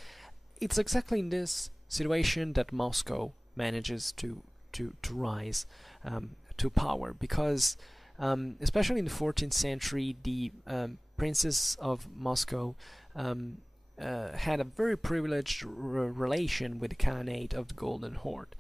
it's exactly in this situation that Moscow manages to to, to rise um, to power because um, especially in the 14th century the um, princes of Moscow um, uh, had a very privileged relation with the Khanate of the Golden Horde,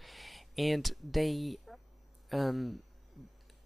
and they um,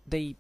they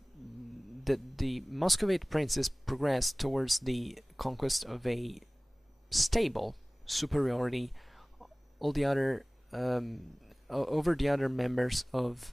the the Muscovite princes progressed towards the conquest of a stable superiority all the other um, over the other members of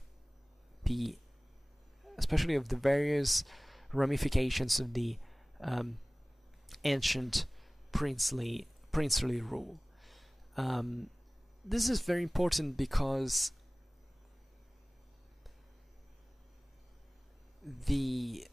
the especially of the various ramifications of the um, ancient princely princely rule. Um, this is very important because the,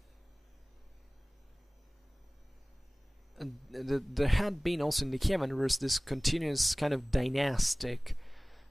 the there had been also in the Kievan Rus this continuous kind of dynastic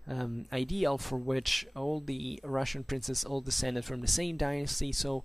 um, ideal for which all the Russian princes all descended from the same dynasty. So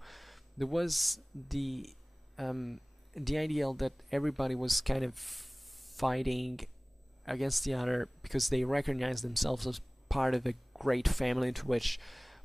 there was the um, the ideal that everybody was kind of fighting against the other because they recognized themselves as part of a great family to which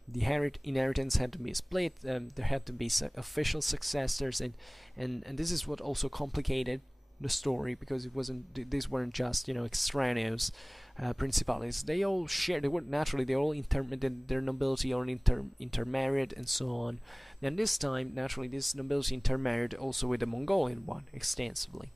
the inheritance had to be split. Um, there had to be su official successors, and, and and this is what also complicated the story because it wasn't these weren't just you know extraneous uh, principalities. They all shared. They were naturally they all inter their nobility all inter intermarried and so on. And this time, naturally, this nobility intermarried also with the Mongolian one extensively,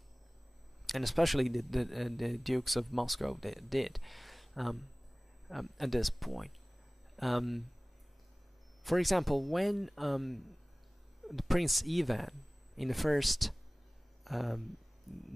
and especially the the, uh, the dukes of Moscow they did um, um, at this point. Um, for example, when um, the Prince Ivan in the first um,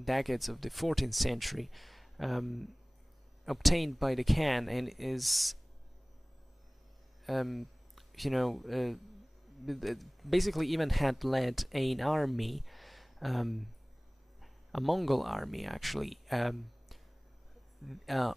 decades of the 14th century um, obtained by the Khan and is um, you know uh, basically even had led an army um, a Mongol army actually um, uh,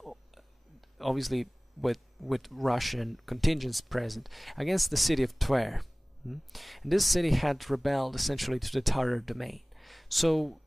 obviously with with Russian contingents present against the city of Tver. Hmm? And this city had rebelled essentially to the Tatar domain. So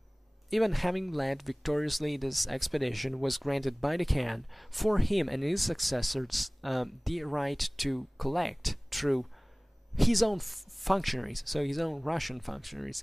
even having led victoriously this expedition was granted by the Khan for him and his successors um, the right to collect through his own functionaries, so his own Russian functionaries,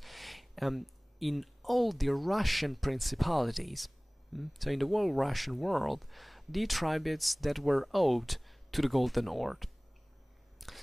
um, in all the Russian principalities. Hmm? So in the whole Russian world, the tributes that were owed to the Golden Horde.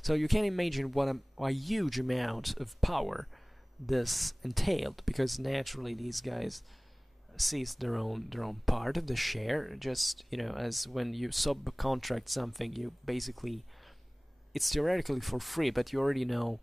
So you can imagine what a, a huge amount of power this entailed, because naturally these guys seize their own their own part of the share. Just you know, as when you subcontract something, you basically it's theoretically for free, but you already know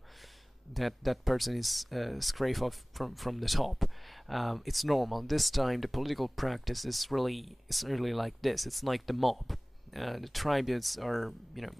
that that person is uh, scrape off from from the top. Um, it's normal. This time, the political practice is really is really like this. It's like the mob. Uh, the tributes are you know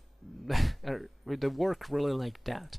the work really like that.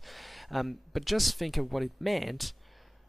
Um, but just think of what it meant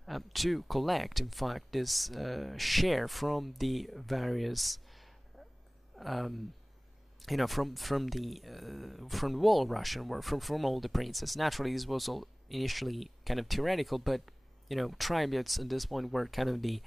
um, to collect, in fact, this uh, share from the various, um, you know, from from the uh, from the whole Russian from from all the princes. Naturally, this was all initially kind of theoretical, but you know, tributes at this point were kind of the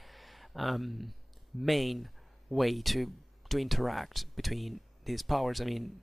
um, main way to to interact between these powers. I mean,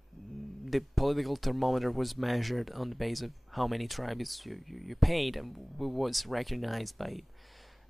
the political thermometer was measured on the basis of how many tributes you, you, you paid and was recognized by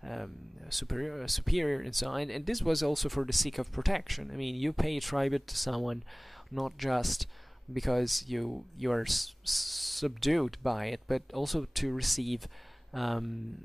um, superior, superior and so on. And this was also for the sake of protection. I mean, you pay tribute to someone not just because you you are subdued by it, but also to receive um,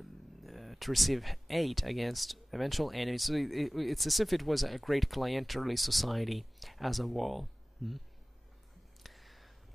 uh, to receive aid against eventual enemies. So it, it, it's as if it was a great clienterly society as a whole. Hmm?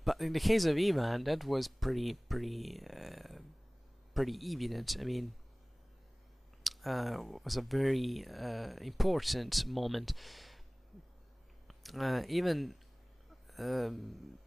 But in the case of Ivan, that was pretty pretty uh, pretty evident. I mean, uh, was a very uh, important moment. Uh, even um,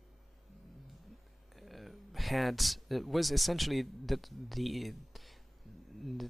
had was essentially that the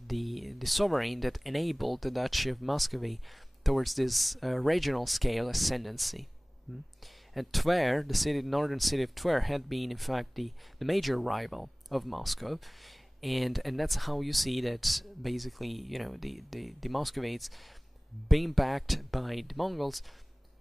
the the sovereign that enabled the Duchy of Muscovy towards this uh, regional scale ascendancy. Mm. And Tver, the city, northern city of Tver, had been in fact the, the major rival of Moscow, and and that's how you see that basically you know the the, the being backed by the Mongols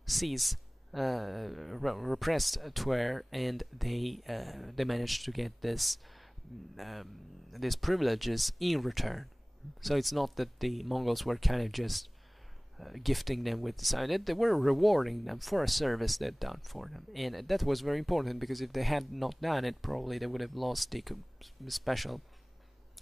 seize uh, re repressed Tver and they uh, they managed to get this um, these privileges in return. So it's not that the Mongols were kind of just gifting them with design; they were rewarding them for a service they'd done for them, and that was very important because if they had not done it, probably they would have lost the special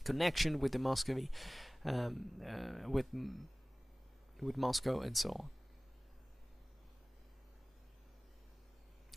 connection with the Muscovy, um, uh, with with Moscow, and so on.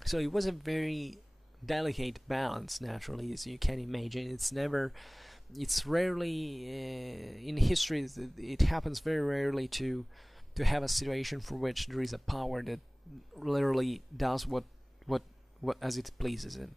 So it was a very delicate balance, naturally, as you can imagine. It's never, it's rarely uh, in history. It happens very rarely to to have a situation for which there is a power that literally does what what what as it pleases it.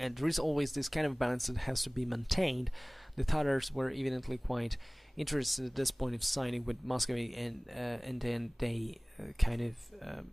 And there is always this kind of balance that has to be maintained. The Tatars were evidently quite interested at this point of signing with Muscovy, and uh, and then they uh, kind of um,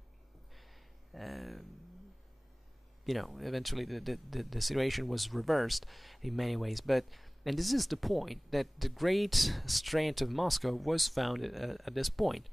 um, you know, eventually the, the, the, the situation was reversed in many ways. But and this is the point that the great strength of Moscow was found at, at this point,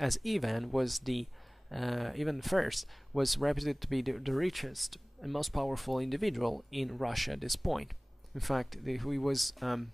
as Ivan was the uh, Ivan first was reputed to be the, the, richest and most powerful individual in Russia at this point. In fact, the, he was um,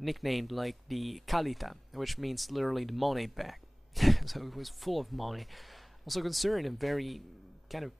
nicknamed like the Kalita, which means literally the money bag. so he was full of money. Also considering a very kind of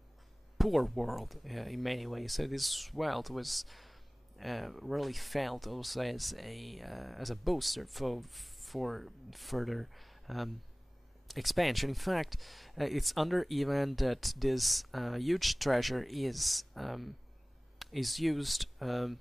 poor world uh, in many ways. So this wealth was uh, really felt also as a uh, as a booster for for further um, expansion. In fact, uh, it's under Ivan that this uh, huge treasure is um, is used. Um,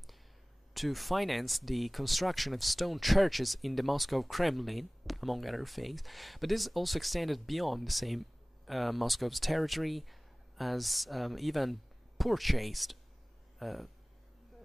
to finance the construction of stone churches in the Moscow Kremlin, among other things, but this also extended beyond the same uh, Moscow's territory as um, even purchased. Uh,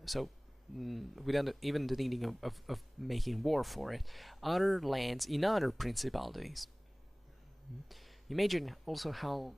so mm, without even the needing of, of, of, making war for it, other lands in other principalities. Mm-hmm. Imagine also how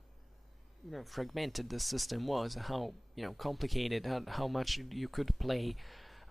you know fragmented the system was, how you know complicated, how, how much you could play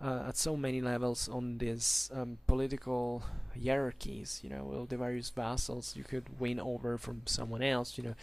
uh, at so many levels on these um, political hierarchies. You know, all the various vassals you could win over from someone else. You know,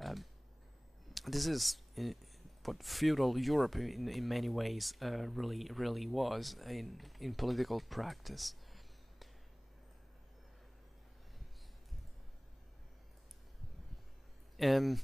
um, this is uh, what feudal Europe in in many ways uh, really really was in in political practice. Um,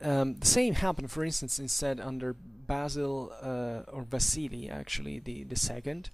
um, the same happened, for instance, instead under Basil uh, or Vasily, actually the the second,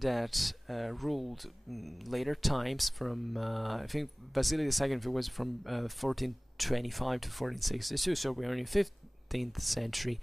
that uh, ruled later times from uh, I think Vasily II if it was from 1425 uh, to 1462, so we're in the 15th century.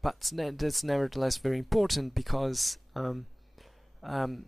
But that's nevertheless very important because um, um,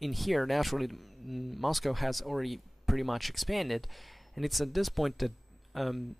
in here, naturally, Moscow has already pretty much expanded, and it's at this point that um,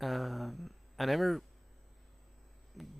uh, an ever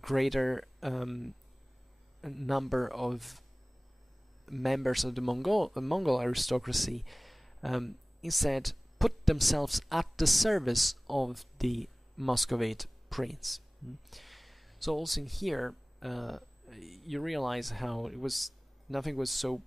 greater um, number of members of the Mongol uh, Mongol aristocracy um, instead put themselves at the service of the Muscovite prince. Mm. So also in here, uh, you realize how it was nothing was so,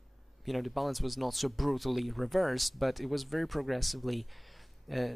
you know, the balance was not so brutally reversed, but it was very progressively, uh,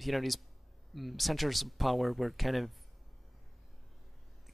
you know, these mm, centers of power were kind of,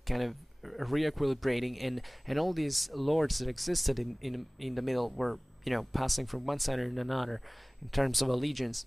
kind of re-equilibrating and and all these lords that existed in in in the middle were you know passing from one side to another in terms of allegiance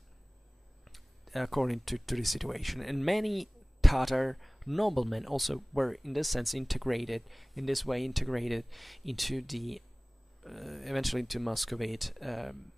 according to, to the situation. And many Tatar noblemen also were in this sense integrated in this way integrated into the uh, eventually into Muscovite um,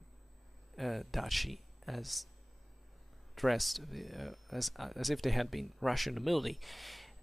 uh, duchy as dressed uh, as as if they had been Russian nobility.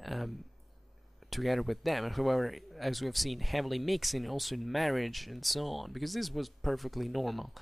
Um, together with them, and however, as we have seen, heavily mixing also in marriage and so on, because this was perfectly normal.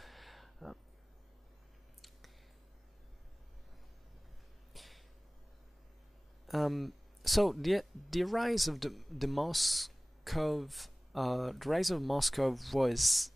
Uh, um, so the the rise of the the Moscow, uh, the rise of Moscow was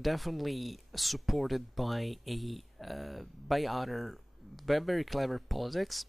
definitely supported by a uh, by other very, very clever politics.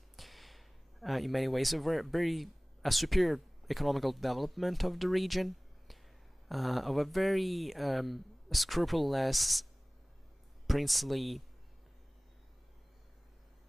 Uh, in many ways, a very, very a superior economical development of the region, uh, of a very um, scrupulous princely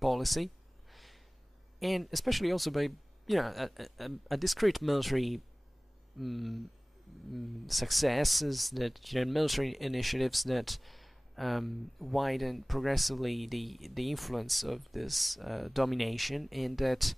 policy, and especially also by you know a, a, a discrete military um, successes that you know military initiatives that um, widen progressively the the influence of this uh, domination and that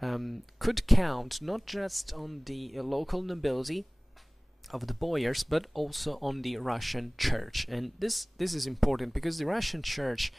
um, could count not just on the local nobility of the boyars, but also on the Russian church. And this this is important because the Russian church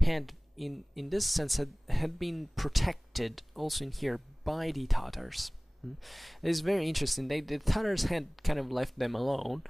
had, in in this sense, had had been protected also in here by the Tatars. Mm. It's very interesting. They, the Tatars had kind of left them alone.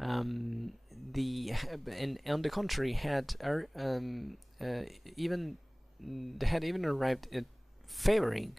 Um, the and on the contrary had er, um, uh, even they had even arrived at favoring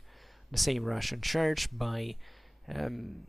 the same Russian church by um,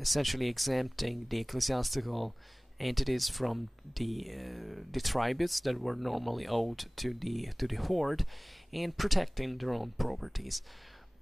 essentially exempting the ecclesiastical entities from the uh, the tributes that were normally owed to the to the horde and protecting their own properties.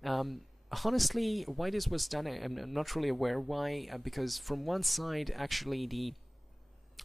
Um, honestly, why this was done, I'm not really aware why. Uh, because from one side, actually, the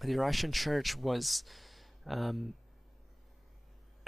the Russian Church was um,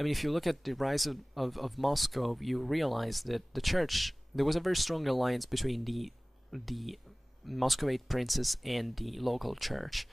I mean, if you look at the rise of, of, of, Moscow, you realize that the church there was a very strong alliance between the the Muscovite princes and the local church.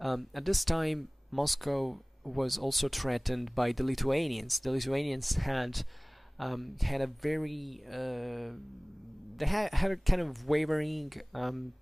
Um, at this time, Moscow was also threatened by the Lithuanians. The Lithuanians had um, had a very uh, they had, had a kind of wavering um,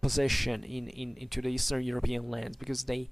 position in, in into the Eastern European lands because they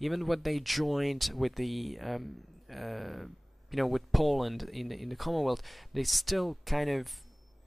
even when they joined with the um, uh, you know, with Poland in the, in the Commonwealth, they still kind of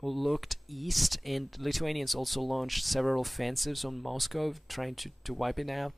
looked east, and Lithuanians also launched several offensives on Moscow, trying to, to wipe it out.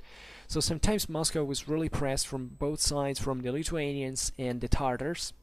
So sometimes Moscow was really pressed from both sides, from the Lithuanians and the Tartars.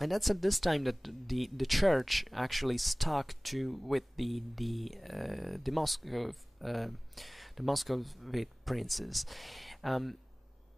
And that's at this time that the the church actually stuck to with the the uh, the Moscow uh, the Muscovite princes. Um,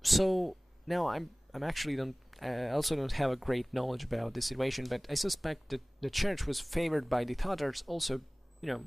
so now I'm I'm actually don't I also don't have a great knowledge about the situation, but I suspect that the church was favored by the Tatars also, you know,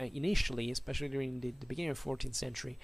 uh, initially, especially during the, the, beginning of 14th century,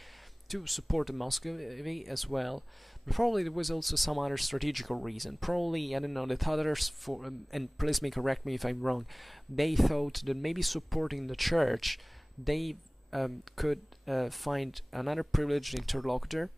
to support the Muscovy as well. But probably there was also some other strategical reason. Probably, I don't know, the Tatars, for, um, and please may correct me if I'm wrong, they thought that maybe supporting the church, they um, could uh, find another privileged interlocutor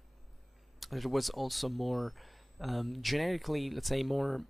that was also more um, genetically, let's say, more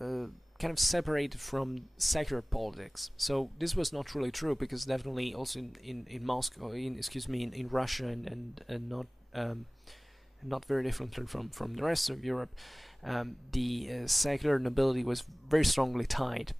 uh, kind of separated from secular politics. So this was not really true because definitely also in, in, in Moscow, in excuse me, in, in Russia and and, and not um, not very differently from from the rest of Europe, um, the uh, secular nobility was very strongly tied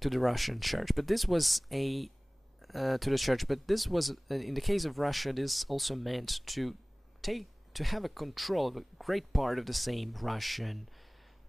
to the Russian church. But this was a uh, to the church. But this was uh, in the case of Russia. This also meant to take to have a control of a great part of the same Russian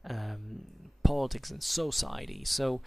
um, politics and society. So,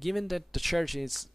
given that the church is,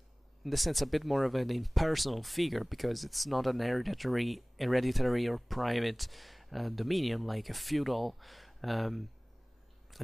in the sense, a bit more of an impersonal figure because it's not an hereditary, hereditary or private uh, dominion like a feudal um,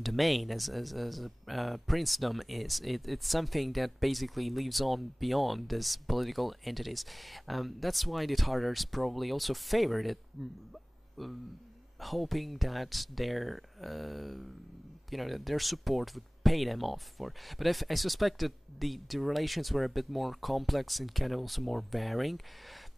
domain as as, as a uh, princedom is. It, it's something that basically lives on beyond these political entities. Um, that's why the Tartars probably also favored it um, hoping that their uh, you know their support would pay them off for. But if, I suspect that the the relations were a bit more complex and kind of also more varying.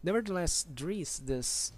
Nevertheless, there is this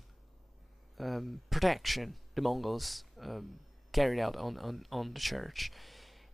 um, protection the Mongols um, carried out on, on, on the church,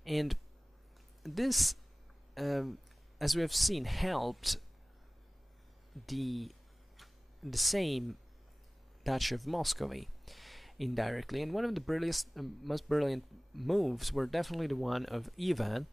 and this, um, as we have seen, helped the the same Duchy of Muscovy indirectly. And one of the brilliant, um, most brilliant moves were definitely the one of Ivan,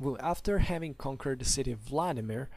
who, after having conquered the city of Vladimir,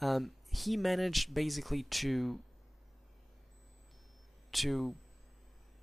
um, he managed basically to to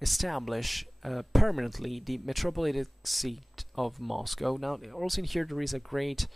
establish uh, permanently the metropolitan seat of Moscow. Now, also in here there is a great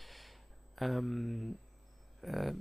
um, uh,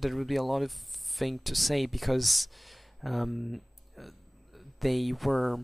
there would be a lot of thing to say because um, they were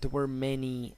there were many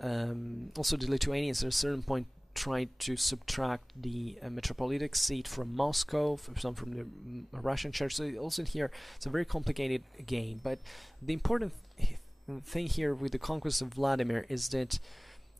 um, also the Lithuanians at a certain point tried to subtract the uh, metropolitic seat from Moscow, from some from the mm, Russian church. So also here it's a very complicated game. But the important th thing here with the conquest of Vladimir is that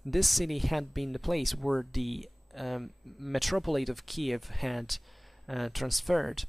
this city had been the place where the um, metropolitan of Kiev had uh, transferred,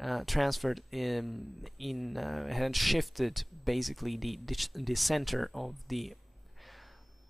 uh, transferred in in uh, had shifted basically the, the, center of the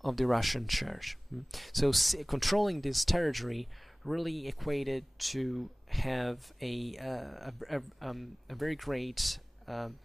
of the Russian Church. Mm. So controlling this territory really equated to have a uh, a, a, um, a, very great um,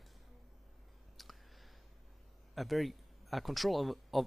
a very a control of, of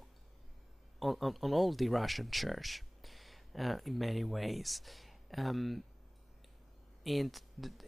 on, on all the Russian Church uh, in many ways. Um, and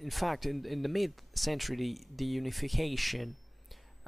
in fact, in, in the mid-century, the, the unification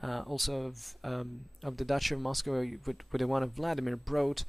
uh, also of, um, of the Duchy of Moscow with, with the one of Vladimir brought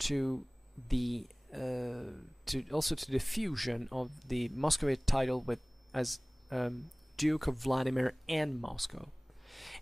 to the uh, to also to the fusion of the Muscovite title with as um, Duke of Vladimir and Moscow.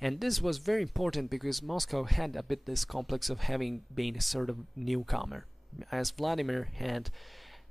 And this was very important because Moscow had a bit this complex of having been a sort of newcomer as Vladimir had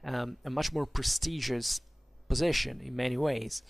um, a much more prestigious position in many ways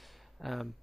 um,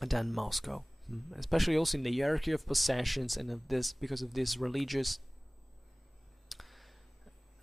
than Moscow, mm. especially also in the hierarchy of possessions and of this because of this religious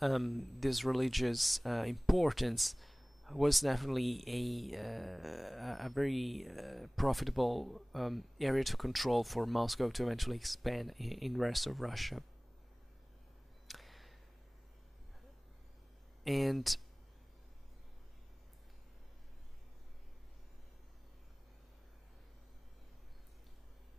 um, this religious uh, importance was definitely a uh, a very uh, profitable um, area to control for Moscow to eventually expand in, in the rest of Russia. And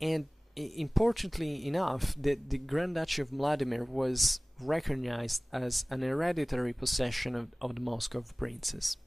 and importantly enough, the, the Grand Duchy of Vladimir was recognized as an hereditary possession of, of the Moscow princes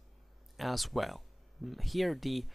as well. Mm, here, the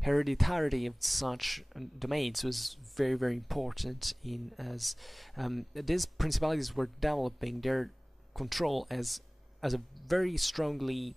hereditarity of such uh, domains was very, very important in as um, these principalities were developing their control as as a very strongly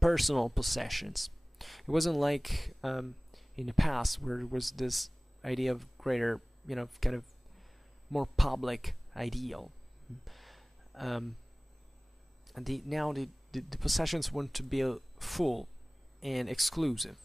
personal possessions. It wasn't like um, in the past where there was this idea of greater, you know, kind of more public ideal. Um, and the, now the, the, the, possessions want to be full and exclusive.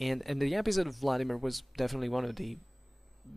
And and the episode of Vladimir was definitely one of the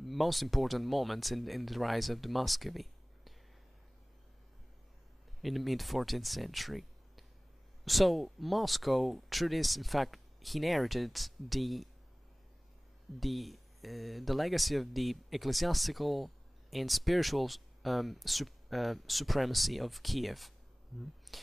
most important moments in, in the rise of the Muscovy in the mid 14th century. So Moscow, through this, in fact, inherited the the uh, the legacy of the ecclesiastical and spiritual um, su uh, supremacy of Kiev, mm -hmm.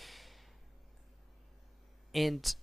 and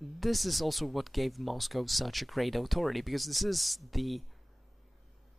this is also what gave Moscow such a great authority because this is the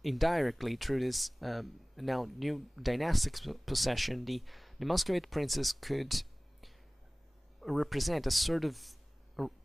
indirectly through this um, now new dynastic possession the the Muscovite princes could represent a sort of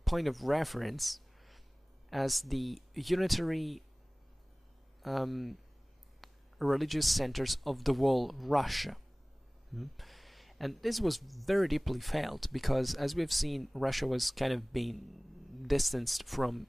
point of reference as the unitary um, religious centers of the whole Russia. Mm -hmm. And this was very deeply felt because, as we've seen, Russia was kind of being distanced from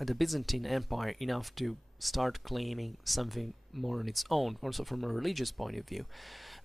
the Byzantine Empire enough to start claiming something more on its own, also from a religious point of view.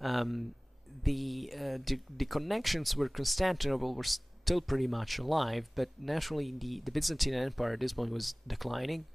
Um, the, uh, the, the connections with Constantinople were still pretty much alive, but naturally the, the Byzantine Empire at this point was declining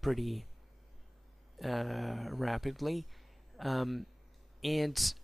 pretty uh, rapidly, um, and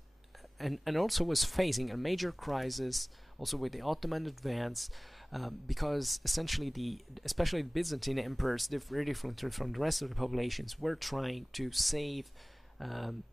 and and also was facing a major crisis also with the Ottoman advance. Um, because essentially the especially the Byzantine emperors very differently from the rest of the populations were trying to save um,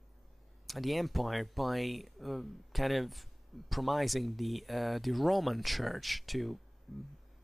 the empire by uh, kind of promising the uh, the Roman Church to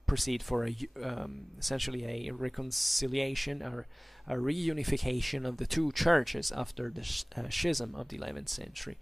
proceed for a um, essentially a reconciliation or a reunification of the two churches after the sh uh, schism of the 11th century.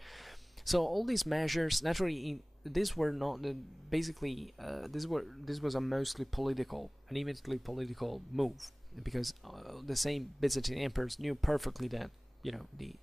So all these measures, naturally, in, these were not uh, basically uh, this were this was a mostly political, an immediately political move because uh, the same Byzantine emperors knew perfectly that you know the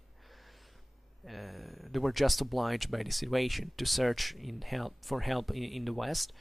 uh, they were just obliged by the situation to search in help for help in, in the West,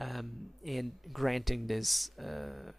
um, and granting this uh,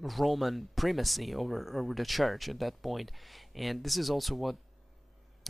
Roman primacy over over the Church at that point, and this is also what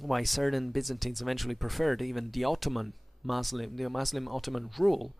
why certain Byzantines eventually preferred even the Ottoman Muslim, the Muslim Ottoman rule,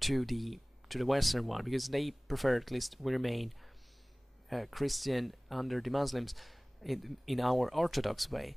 to the to the Western one because they preferred at least we remain uh, Christian under the Muslims in, in our Orthodox way.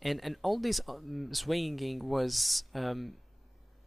And and all this um, swinging was um,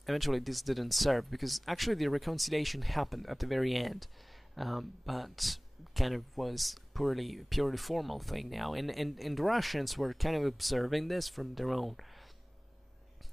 eventually this didn't serve because actually the reconciliation happened at the very end, um, but kind of was purely purely formal thing now, and and and the Russians were kind of observing this from their own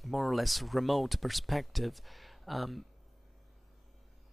more or less remote perspective. Um,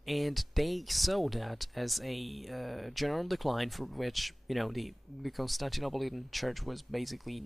and they saw that as a uh, general decline for which you know the the Constantinopolitan Church was basically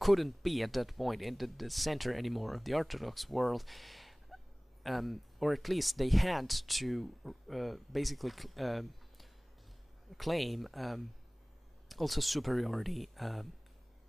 couldn't be at that point in the, the center anymore of the Orthodox world, um, or at least they had to uh, basically um, claim um, also superiority um,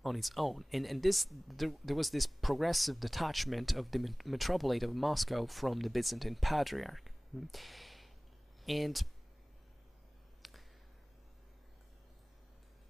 on its own. And and this there, there was this progressive detachment of the metropolitan of Moscow from the Byzantine Patriarch, mm. and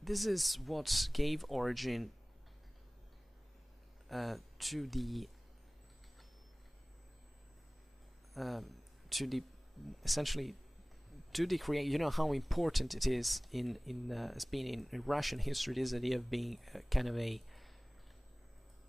this is what gave origin uh, to the um, to the essentially to the create you know how important it is in in uh, as being in, in, Russian history this idea of being uh, kind of a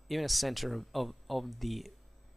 even a center of, of, of the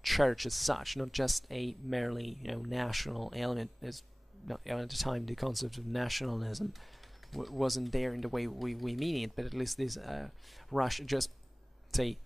church as such not just a merely you know national element. As not, at the time the concept of nationalism wasn't there in the way we, we mean it but at least this uh, Russia just say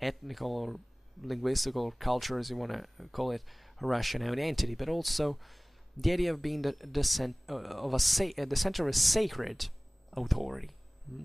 ethnical or linguistic or culture, as you want to call it, a Russian identity, but also the idea of being the the, cent- uh, of a sa- uh, the center of a sacred authority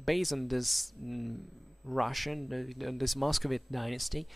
based on this mm, Russian, uh, this Muscovite dynasty.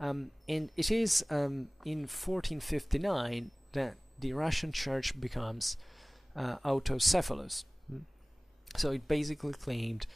Um, and it is um, in 1459 that the Russian church becomes uh, autocephalous. Mm. So it basically claimed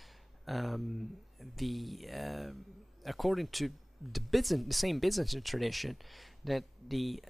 um, the, um, according to the, Byzant- the same Byzantine tradition, that the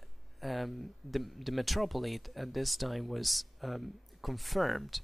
um, the, the metropolite at this time was um, confirmed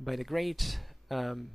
by the great um,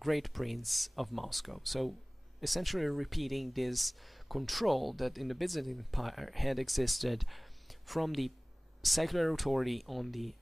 great prince of Moscow. So essentially repeating this control that in the Byzantine Empire had existed from the secular authority on the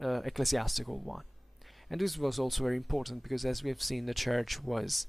uh, ecclesiastical one. And this was also very important because, as we have seen, the church was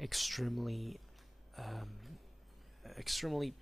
extremely, um, extremely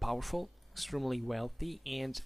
powerful, extremely wealthy, and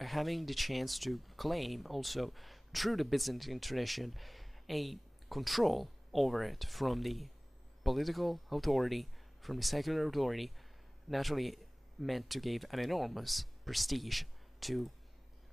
having the chance to claim also through the Byzantine tradition a control over it from the political authority, from the secular authority, naturally meant to give an enormous prestige to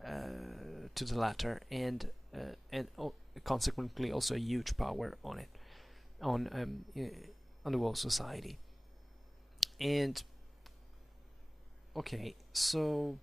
uh, to the latter, and uh, and consequently also a huge power on it, on um, on the whole society. And okay, so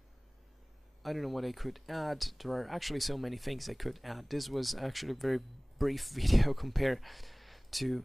I don't know what I could add. There are actually so many things I could add. This was actually a very brief video compared to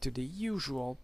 to the usual,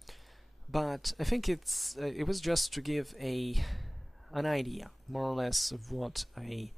but I think it's uh, it was just to give a an idea, more or less, of what I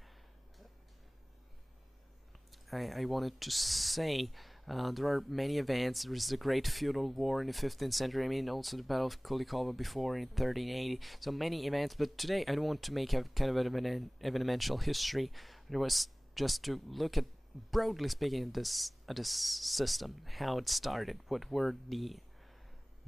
I, I wanted to say. Uh, there are many events. There is the Great Feudal War in the 15th century. I mean, also the Battle of Kulikovo before in 1380. So many events. But today, I don't want to make a kind of an event- evenemential history. It was just to look at, broadly speaking, at this at this system, how it started, what were the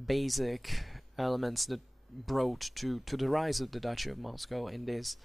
basic elements that brought to to the rise of the Duchy of Moscow, and this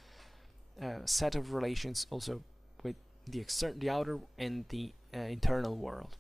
uh, set of relations also with the external, the outer, and the internal world.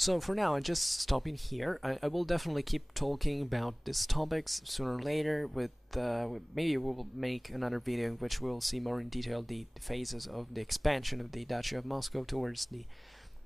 So for now, I'm just stopping here. I, I, will definitely keep talking about these topics sooner or later. With, uh, with maybe we will make another video in which we'll see more in detail the, the phases of the expansion of the Duchy of Moscow towards the,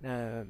um,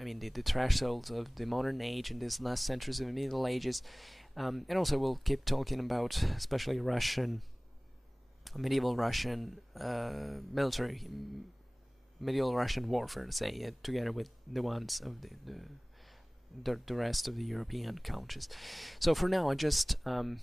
I mean, the, the thresholds of the modern age in these last centuries of the Middle Ages, um, and also we'll keep talking about especially Russian, medieval Russian uh, military medieval Russian warfare, say, uh, together with the ones of the, the the, the rest of the European countries. So for now, I just um,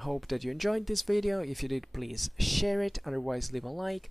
hope that you enjoyed this video. If you did, please share it. Otherwise, leave a like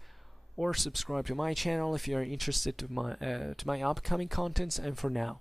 or subscribe to my channel if you are interested to my uh, to my upcoming contents. And for now,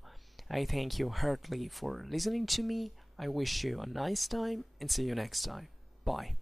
I thank you heartily for listening to me. I wish you a nice time and see you next time. Bye.